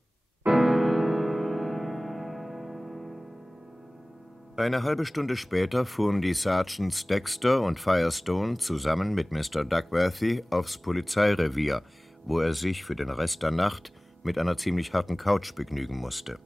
Eine halbe Stunde später fuhren die Sergeants Dexter und Firestone zusammen mit Mr. Duckworthy aufs Polizeirevier, wo er sich für den Rest der Nacht mit einer ziemlich harten Couch begnügen musste.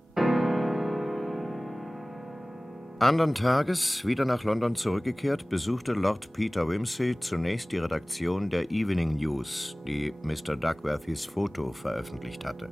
Andern Tages, wieder nach London zurückgekehrt, besuchte Lord Peter Wimsey zunächst die Redaktion der Evening News, die Mr. Duckworthys Foto veröffentlicht hatte.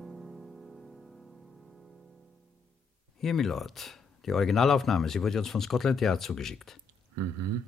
Hier, Milord. Die Originalaufnahme, sie wurde uns von Scotland Yard zugeschickt. Mhm.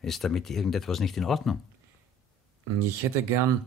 Ist damit irgendetwas nicht in Ordnung? Ich hätte gern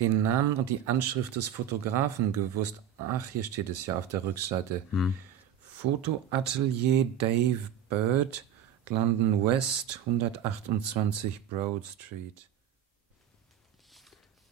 den Namen und die Anschrift des Fotografen gewusst. Ach, hier steht es ja auf der Rückseite. Hm. Fotoatelier Dave Bird, London West, 128 Broad Street.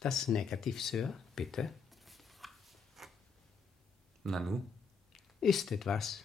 Das Negativ, Sir, bitte. Nanu? Ist etwas.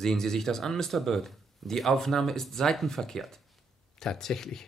Sehen Sie sich das an, Mr. Bird. Die Aufnahme ist seitenverkehrt. Tatsächlich.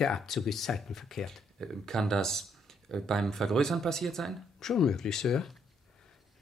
Der Abzug ist seitenverkehrt. Äh, Kann das äh, beim Vergrößern passiert sein? Schon möglich, Sir.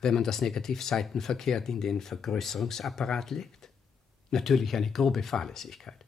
Wenn man das Negativ seitenverkehrt in den Vergrößerungsapparat legt. Natürlich eine grobe Fahrlässigkeit.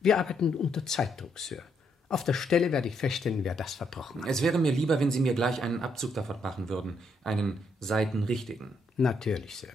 Wir arbeiten unter Zeitdruck, Sir. Auf der Stelle werde ich feststellen, wer das verbrochen hat. Es wäre mir lieber, wenn Sie mir gleich einen Abzug davon machen würden. Einen seitenrichtigen. Natürlich, Sir.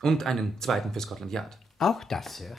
Und einen zweiten für Scotland Yard. Auch das, Sir.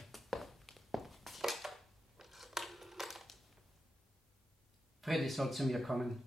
Freddy soll zu mir kommen.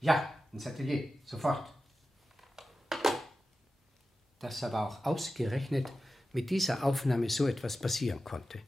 Ja, ins Atelier, sofort. Dass aber auch ausgerechnet mit dieser Aufnahme so etwas passieren konnte.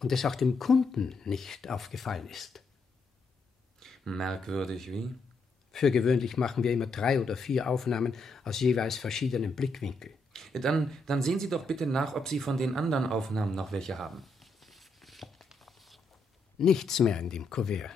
Und es auch dem Kunden nicht aufgefallen ist. Merkwürdig wie? Für gewöhnlich machen wir immer drei oder vier Aufnahmen aus jeweils verschiedenen Blickwinkeln. Dann, dann sehen Sie doch bitte nach, ob Sie von den anderen Aufnahmen noch welche haben. Nichts mehr in dem Kuvert.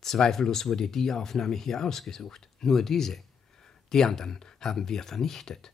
Zweifellos wurde die Aufnahme hier ausgesucht. Nur diese. Die anderen haben wir vernichtet.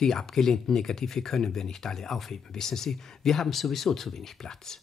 Die abgelehnten Negative können wir nicht alle aufheben, wissen Sie. Wir haben sowieso zu wenig Platz.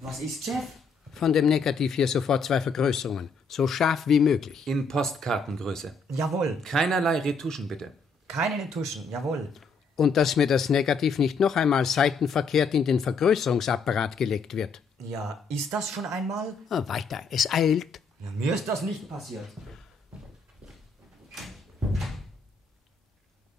Was ist, Chef? Von dem Negativ hier sofort zwei Vergrößerungen. So scharf wie möglich. In Postkartengröße. Jawohl. Keinerlei Retuschen, bitte. Keine Retuschen, jawohl. Und dass mir das Negativ nicht noch einmal seitenverkehrt in den Vergrößerungsapparat gelegt wird. Ja, ist das schon einmal? Ah, weiter, es eilt. Ja, mir ist das nicht passiert.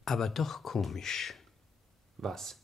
Aber doch komisch. Was?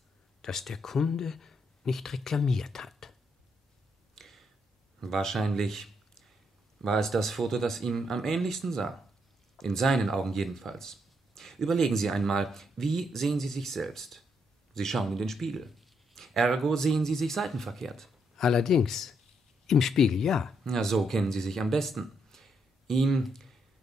Dass der Kunde nicht reklamiert hat. Wahrscheinlich war es das Foto, das ihm am ähnlichsten sah. In seinen Augen jedenfalls. Überlegen Sie einmal, wie sehen Sie sich selbst? Sie schauen in den Spiegel. Ergo sehen Sie sich seitenverkehrt. Allerdings, im Spiegel ja. Ja, so kennen Sie sich am besten. Ihm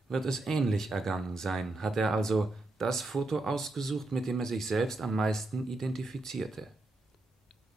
wird es ähnlich ergangen sein. Hat er also das Foto ausgesucht, mit dem er sich selbst am meisten identifizierte?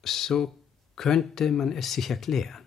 So könnte man es sich erklären.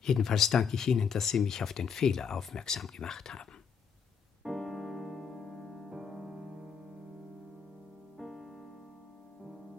Jedenfalls danke ich Ihnen, dass Sie mich auf den Fehler aufmerksam gemacht haben.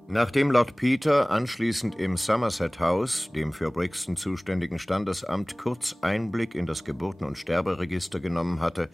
Nachdem Lord Peter anschließend im Somerset House, dem für Brixton zuständigen Standesamt, kurz Einblick in das Geburten- und Sterberegister genommen hatte,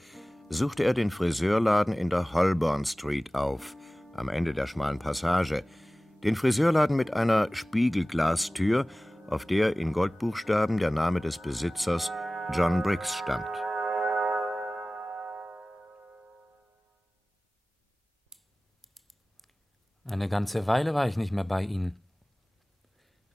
suchte er den Friseurladen in der Holborn Street auf, am Ende der schmalen Passage, den Friseurladen mit einer Spiegelglastür, auf der in Goldbuchstaben der Name des Besitzers John Briggs stand. Eine ganze Weile war ich nicht mehr bei Ihnen.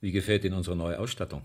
Wie gefällt Ihnen unsere neue Ausstattung?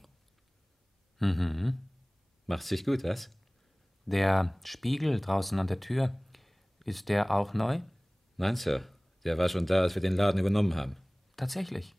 Mhm. Macht sich gut, was? Der Spiegel draußen an der Tür, ist der auch neu? Nein, Sir. Der war schon da, als wir den Laden übernommen haben. Tatsächlich.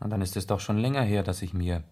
Und dann ist es doch schon länger her, dass ich mir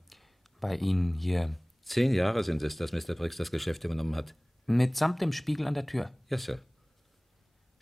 bei Ihnen hier. Zehn Jahre sind es, dass Mr. Briggs das Geschäft übernommen hat. Mitsamt dem Spiegel an der Tür. Ja, Sir.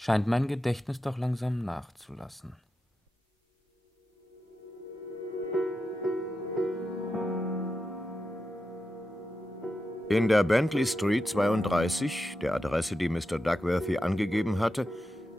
Scheint mein Gedächtnis doch langsam nachzulassen. In der Bentley Street 32, der Adresse, die Mr. Duckworthy angegeben hatte,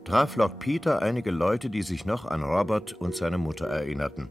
traf Lord Peter einige Leute, die sich noch an Robert und seine Mutter erinnerten.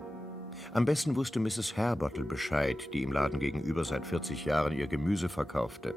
Am besten wusste Mrs. Harbottle Bescheid, die im Laden gegenüber seit 40 Jahren ihr Gemüse verkaufte.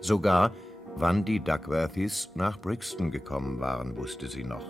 Sogar, wann die Duckworthys nach Brixton gekommen waren, wusste sie noch.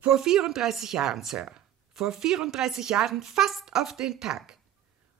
Vor 34 Jahren, Sir. Vor 34 Jahren fast auf den Tag.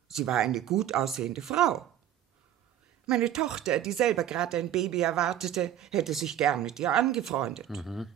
Sie war eine gut aussehende Frau. Meine Tochter, die selber gerade ein Baby erwartete, hätte sich gern mit ihr angefreundet. Mhm.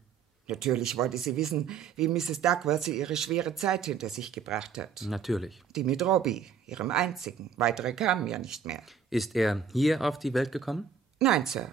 Natürlich wollte sie wissen, wie Mrs. Duckworthy ihre schwere Zeit hinter sich gebracht hat. Natürlich. Die mit Robbie, ihrem einzigen. Weitere kamen ja nicht mehr. Ist er hier auf die Welt gekommen? Nein, Sir.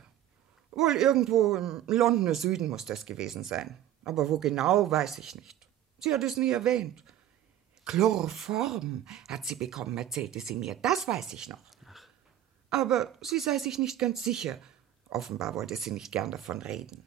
Wohl irgendwo im Londoner Süden muss das gewesen sein. Aber wo genau, weiß ich nicht. Sie hat es nie erwähnt. Chloroform hat sie bekommen, erzählte sie mir. Das weiß ich noch. Aber sie sei sich nicht ganz sicher. Offenbar wollte sie nicht gern davon reden.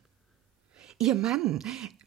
Ihr Mann,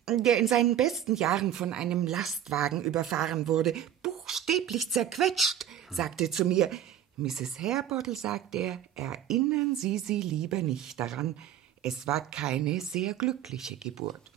der in seinen besten Jahren von einem Lastwagen überfahren wurde, buchstäblich zerquetscht, sagte zu mir, Mrs. Hairbottle, sagt er, erinnern Sie sie lieber nicht daran, es war keine sehr glückliche Geburt.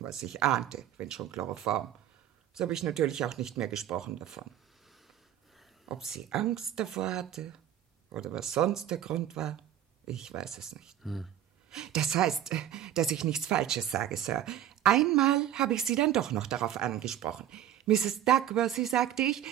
Was ich ahnte, wenn schon Chloroform. So habe ich natürlich auch nicht mehr gesprochen davon. Ob sie Angst davor hatte oder was sonst der Grund war, ich weiß es nicht. Hm. Das heißt, dass ich nichts Falsches sage, Sir. Einmal habe ich Sie dann doch noch darauf angesprochen. Mrs. Duckworthy, sagte ich,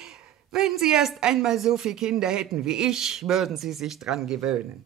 wenn Sie erst einmal so viele Kinder hätten wie ich, würden Sie sich dran gewöhnen.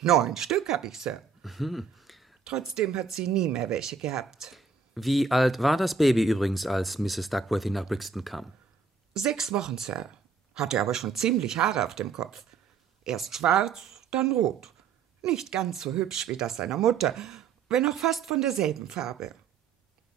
Neun Stück habe ich, Sir. Mhm. Trotzdem hat sie nie mehr welche gehabt. Wie alt war das Baby übrigens, als Mrs. Duckworthy nach Brixton kam? Sechs Wochen, Sir. Hatte aber schon ziemlich Haare auf dem Kopf. Erst schwarz, dann rot. Nicht ganz so hübsch wie das seiner Mutter, wenn auch fast von derselben Farbe.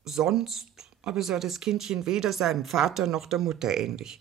Sonst aber sah das Kindchen weder seinem Vater noch der Mutter ähnlich.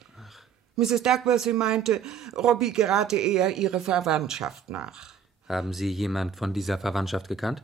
Mrs. Duckworthy meinte, Robbie gerate eher ihre Verwandtschaft nach. Haben Sie jemand von dieser Verwandtschaft gekannt?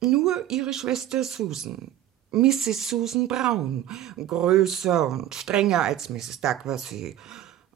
Nur ihre Schwester Susan, Mrs. Susan Brown, größer und strenger als Mrs. Duckworthy.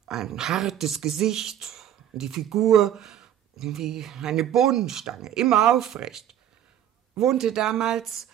Ein hartes Gesicht, die Figur wie eine Bohnenstange, immer aufrecht. Wohnte damals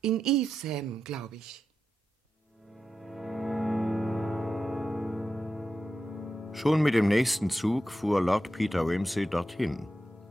in Evesham, glaube ich. Schon mit dem nächsten Zug fuhr Lord Peter Wimsey dorthin.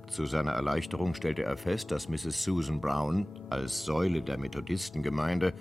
Zu seiner Erleichterung stellte er fest, dass Mrs. Susan Brown als Säule der Methodistengemeinde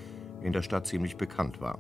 in der Stadt ziemlich bekannt war.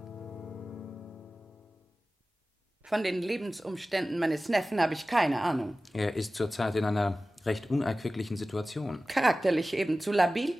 Von den Lebensumständen meines Neffen habe ich keine Ahnung. Er ist zurzeit in einer recht unerquicklichen Situation. Charakterlich eben zu labil.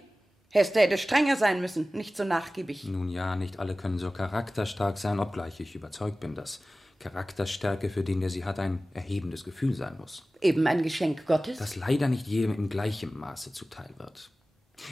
Hester hätte strenger sein müssen, nicht so nachgiebig. Nun ja, nicht alle können so charakterstark sein, obgleich ich überzeugt bin, dass Charakterstärke, für den, der sie hat, ein erhebendes Gefühl sein muss. Eben ein Geschenk Gottes. Das leider nicht jedem im gleichen Maße zuteil wird.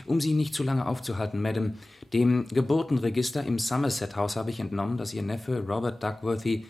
Um Sie nicht zu lange aufzuhalten, Madame, dem Geburtenregister im Somerset House habe ich entnommen, dass Ihr Neffe Robert Duckworthy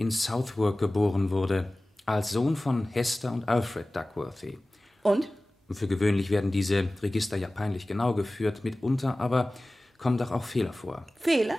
in Southwark geboren wurde, als Sohn von Hester und Alfred Duckworthy. Und? Für gewöhnlich werden diese Register ja peinlich genau geführt, mitunter aber kommen doch auch Fehler vor. Fehler?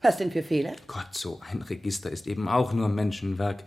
Was denn für Fehler? Gott, so ein Register ist eben auch nur Menschenwerk.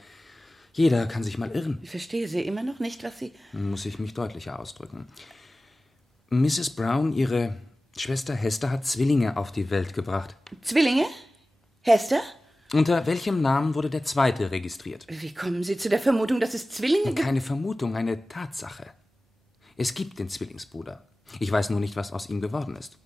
Jeder kann sich mal irren. Ich verstehe Sie immer noch nicht, was Sie. Muss ich mich deutlicher ausdrücken. Mrs. Brown, Ihre Schwester Hester, hat Zwillinge auf die Welt gebracht. Zwillinge? Hester? Unter welchem Namen wurde der zweite registriert? Wie kommen Sie zu der Vermutung, dass es Zwillinge gibt? Keine Vermutung, eine Tatsache. Es gibt den Zwillingsbruder. Ich weiß nur nicht, was aus ihm geworden ist.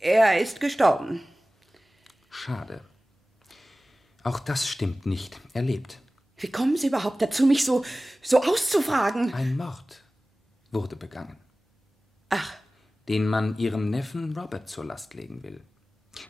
Er ist gestorben. Schade. Auch das stimmt nicht. Er lebt. Wie kommen Sie überhaupt dazu, mich so, so auszufragen? Ein Mord wurde begangen. Ach. Den man ihrem Neffen Robert zur Last legen will.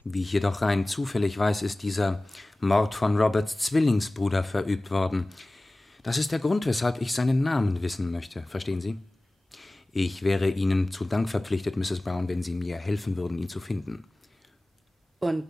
Wie ich jedoch rein zufällig weiß, ist dieser Mord von Roberts Zwillingsbruder verübt worden. Das ist der Grund, weshalb ich seinen Namen wissen möchte. Verstehen Sie? Ich wäre Ihnen zu Dank verpflichtet, Mrs. Brown, wenn Sie mir helfen würden, ihn zu finden. Und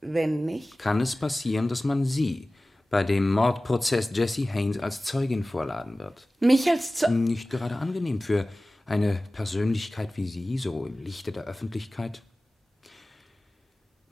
wenn nicht? Kann es passieren, dass man Sie bei dem Mordprozess Jesse Haynes als Zeugin vorladen wird? Mich als Zeugin? Nicht gerade angenehm für eine Persönlichkeit wie Sie, so im Lichte der Öffentlichkeit.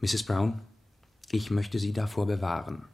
Mrs. Brown, ich möchte Sie davor bewahren.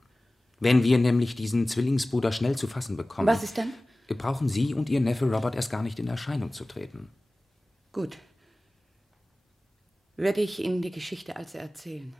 Wenn wir nämlich diesen Zwillingsbruder schnell zu fassen bekommen. Was ist dann? Brauchen Sie und Ihr Neffe Robert erst gar nicht in Erscheinung zu treten. Gut. Werde ich Ihnen die Geschichte also erzählen.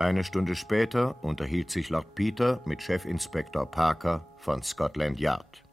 Eine Stunde später unterhielt sich Lord Peter mit Chefinspektor Parker von Scotland Yard.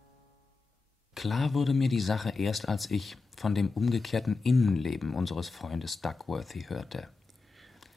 Klar wurde mir die Sache erst, als ich von dem umgekehrten Innenleben unseres Freundes Duckworthy hörte.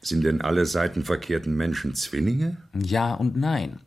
Sind denn alle seitenverkehrten Menschen Zwillinge? Ja und nein.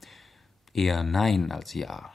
Eher nein als ja.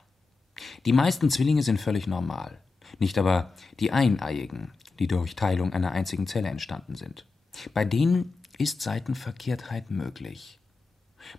Die meisten Zwillinge sind völlig normal. Nicht aber die Eineiigen, die durch Teilung einer einzigen Zelle entstanden sind. Bei denen ist Seitenverkehrtheit möglich.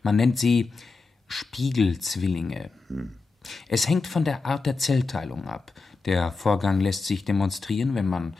Man nennt sie Spiegelzwillinge. Es hängt von der Art der Zellteilung ab. Der Vorgang lässt sich demonstrieren, wenn man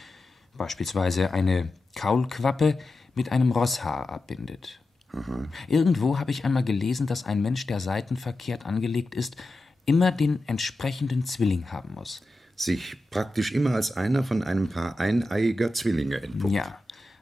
beispielsweise eine Kaulquappe mit einem Rosshaar abbindet. Aha. Irgendwo habe ich einmal gelesen, dass ein Mensch, der seitenverkehrt angelegt ist, immer den entsprechenden Zwilling haben muss. Sich praktisch immer als einer von einem Paar eineiiger Zwillinge entpuppt. Ja.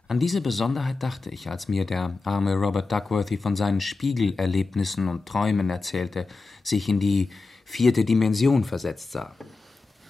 An diese Besonderheit dachte ich, als mir der arme Robert Duckworthy von seinen Spiegelerlebnissen und Träumen erzählte, sich in die vierte Dimension versetzt sah.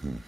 Hm.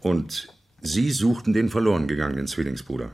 Und Sie suchten den verloren gegangenen Zwillingsbruder.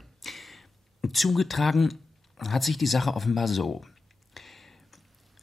Zugetragen hat sich die Sache offenbar so.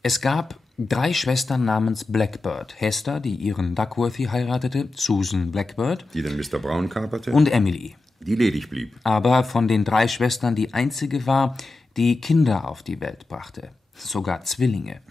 Es gab drei Schwestern namens Blackbird. Hester, die ihren Duckworthy heiratete, Susan Blackbird. Die den Mr. Brown kaperte? Und Emily. Die ledig blieb. Aber von den drei Schwestern die einzige war, die Kinder auf die Welt brachte. Sogar Zwillinge.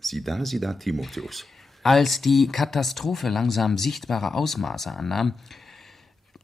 Sieh da, sieh da, Timotheus. Als die Katastrophe langsam sichtbare Ausmaße annahm,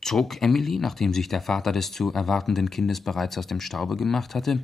zog Emily, nachdem sich der Vater des zu erwartenden Kindes bereits aus dem Staube gemacht hatte,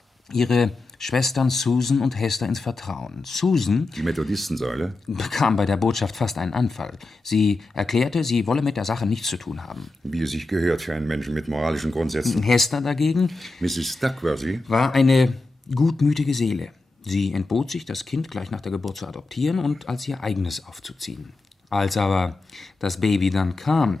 ihre Schwestern Susan und Hester ins Vertrauen. Susan, die Methodistensäule, bekam bei der Botschaft fast einen Anfall. Sie erklärte, sie wolle mit der Sache nichts zu tun haben. Wie es sich gehört für einen Menschen mit moralischen Grundsätzen. Hester dagegen, Mrs. Duckworthy, war eine gutmütige Seele. Sie entbot sich, das Kind gleich nach der Geburt zu adoptieren und als ihr eigenes aufzuziehen. Als aber das Baby dann kam,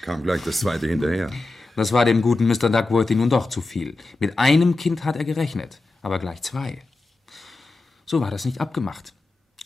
kam gleich das zweite hinterher. Das war dem guten Mr. Duckworthy nun doch zu viel. Mit einem Kind hat er gerechnet, aber gleich zwei. So war das nicht abgemacht.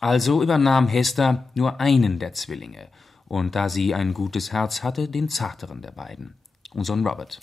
Also übernahm Hester nur einen der Zwillinge, und da sie ein gutes Herz hatte, den zarteren der beiden, unseren Robert.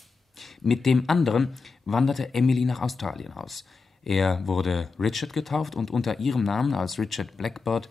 Mit dem anderen wanderte Emily nach Australien aus. Er wurde Richard getauft und unter ihrem Namen als Richard Blackbird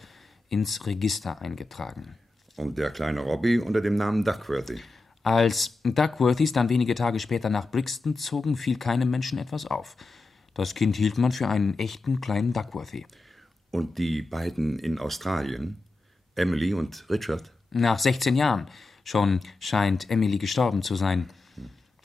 ins Register eingetragen. Und der kleine Robbie unter dem Namen Duckworthy. Als Duckworthys dann wenige Tage später nach Brixton zogen, fiel keinem Menschen etwas auf. Das Kind hielt man für einen echten kleinen Duckworthy. Und die beiden in Australien, Emily und Richard? Nach 16 Jahren. Schon scheint Emily gestorben zu sein.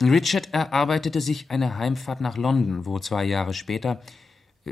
Richard erarbeitete sich eine Heimfahrt nach London, wo zwei Jahre später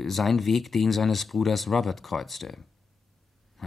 sein Weg den seines Bruders Robert kreuzte.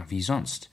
Wie sonst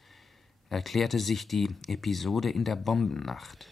erklärte sich die Episode in der Bombennacht.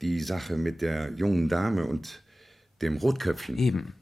Die Sache mit der jungen Dame und dem Rotköpfchen. Eben.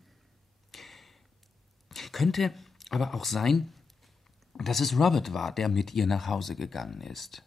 Könnte aber auch sein, dass es Robert war, der mit ihr nach Hause gegangen ist.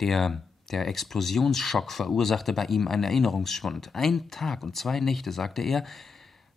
Der, der Explosionsschock verursachte bei ihm einen Erinnerungsschwund. Ein Tag und zwei Nächte, sagte er,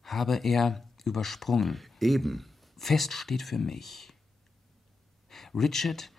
habe er übersprungen. Eben. Fest steht für mich. Richard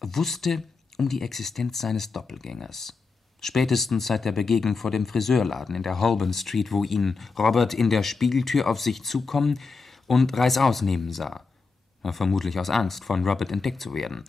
wusste um die Existenz seines Doppelgängers. Spätestens seit der Begegnung vor dem Friseurladen in der Holborn Street, wo ihn Robert in der Spiegeltür auf sich zukommen und Reißaus nehmen sah. Vermutlich aus Angst, von Robert entdeckt zu werden.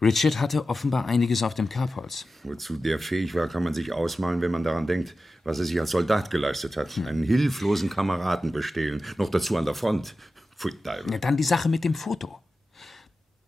Richard hatte offenbar einiges auf dem Kerbholz. Wozu der fähig war, kann man sich ausmalen, wenn man daran denkt, was er sich als Soldat geleistet hat. Einen hilflosen Kameraden bestehlen, noch dazu an der Front. Pfui Teufel. Dann die Sache mit dem Foto.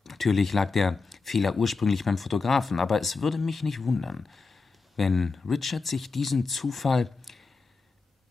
Natürlich lag der Fehler ursprünglich beim Fotografen, aber es würde mich nicht wundern, wenn Richard sich diesen Zufall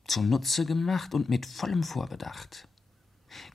zunutze gemacht und mit vollem Vorbedacht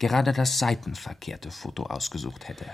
gerade das seitenverkehrte Foto ausgesucht hätte.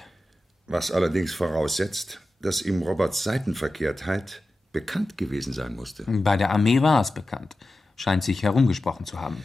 Was allerdings voraussetzt, dass ihm Roberts Seitenverkehrtheit bekannt gewesen sein musste. Bei der Armee war es bekannt, scheint sich herumgesprochen zu haben.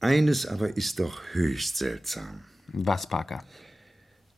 Eines aber ist doch höchst seltsam. Was, Parker?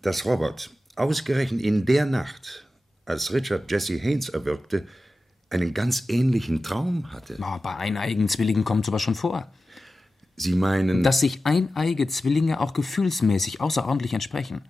Dass Robert ausgerechnet in der Nacht, als Richard Jesse Haynes erwürgte, einen ganz ähnlichen Traum hatte. Bei eineigen Zwillingen kommt aber schon vor. Sie meinen. Dass sich eineige Zwillinge auch gefühlsmäßig außerordentlich entsprechen.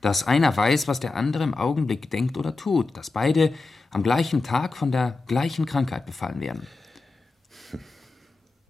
Dass einer weiß, was der andere im Augenblick denkt oder tut. Dass beide am gleichen Tag von der gleichen Krankheit befallen werden.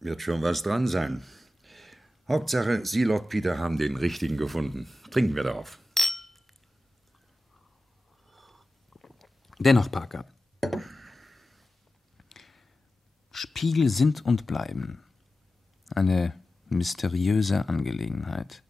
Wird schon was dran sein. Hauptsache, Sie, Lord Peter, haben den richtigen gefunden. Trinken wir darauf. Dennoch, Parker. Spiegel sind und bleiben eine mysteriöse Angelegenheit.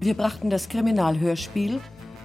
Wir brachten das Kriminalhörspiel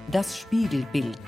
Das Spiegelbild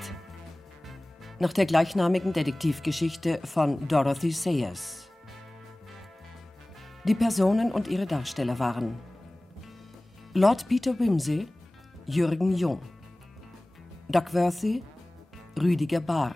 nach der gleichnamigen Detektivgeschichte von Dorothy Sayers. Die Personen und ihre Darsteller waren Lord Peter Wimsey, Jürgen Jung, Duckworthy, Rüdiger Bahr,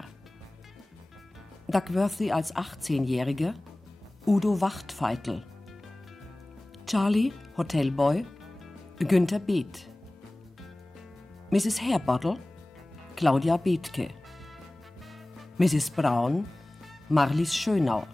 Duckworthy als 18-Jähriger, Udo Wachtfeitel, Charlie, Hotelboy, Günther Beeth, Mrs. Hairbottle, Claudia Bethke, Mrs. Braun, Marlies Schönau,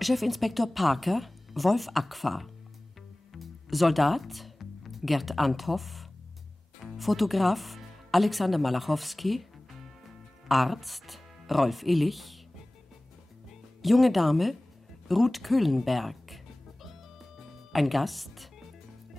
Chefinspektor Parker, Wolf Akfa, Soldat, Gerd Anthoff, Fotograf, Alexander Malachowski, Arzt, Rolf Illich, junge Dame, Ruth Köhlenberg, ein Gast,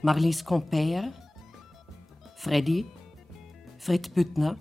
Marlies Compère, Freddy, Fred Büttner,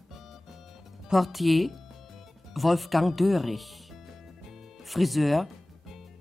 Portier, Wolfgang Dörrich, Friseur,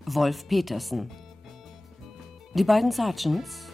Wolf Petersen. Die beiden Sergeants,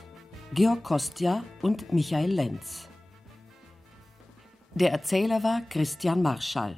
Georg Kostja und Michael Lenz. Der Erzähler war Christian Marschall.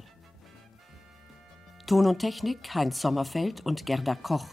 Ton und Technik Heinz Sommerfeld und Gerda Koch.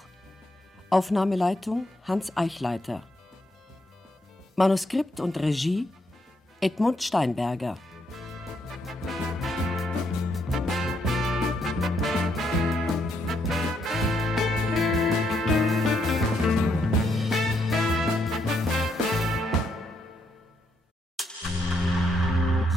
Aufnahmeleitung Hans Eichleiter. Manuskript und Regie Edmund Steinberger.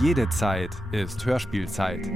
Jede Zeit ist Hörspielzeit.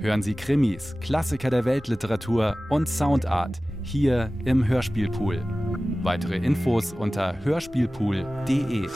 Hören Sie Krimis, Klassiker der Weltliteratur und Soundart hier im Hörspielpool. Weitere Infos unter hörspielpool.de.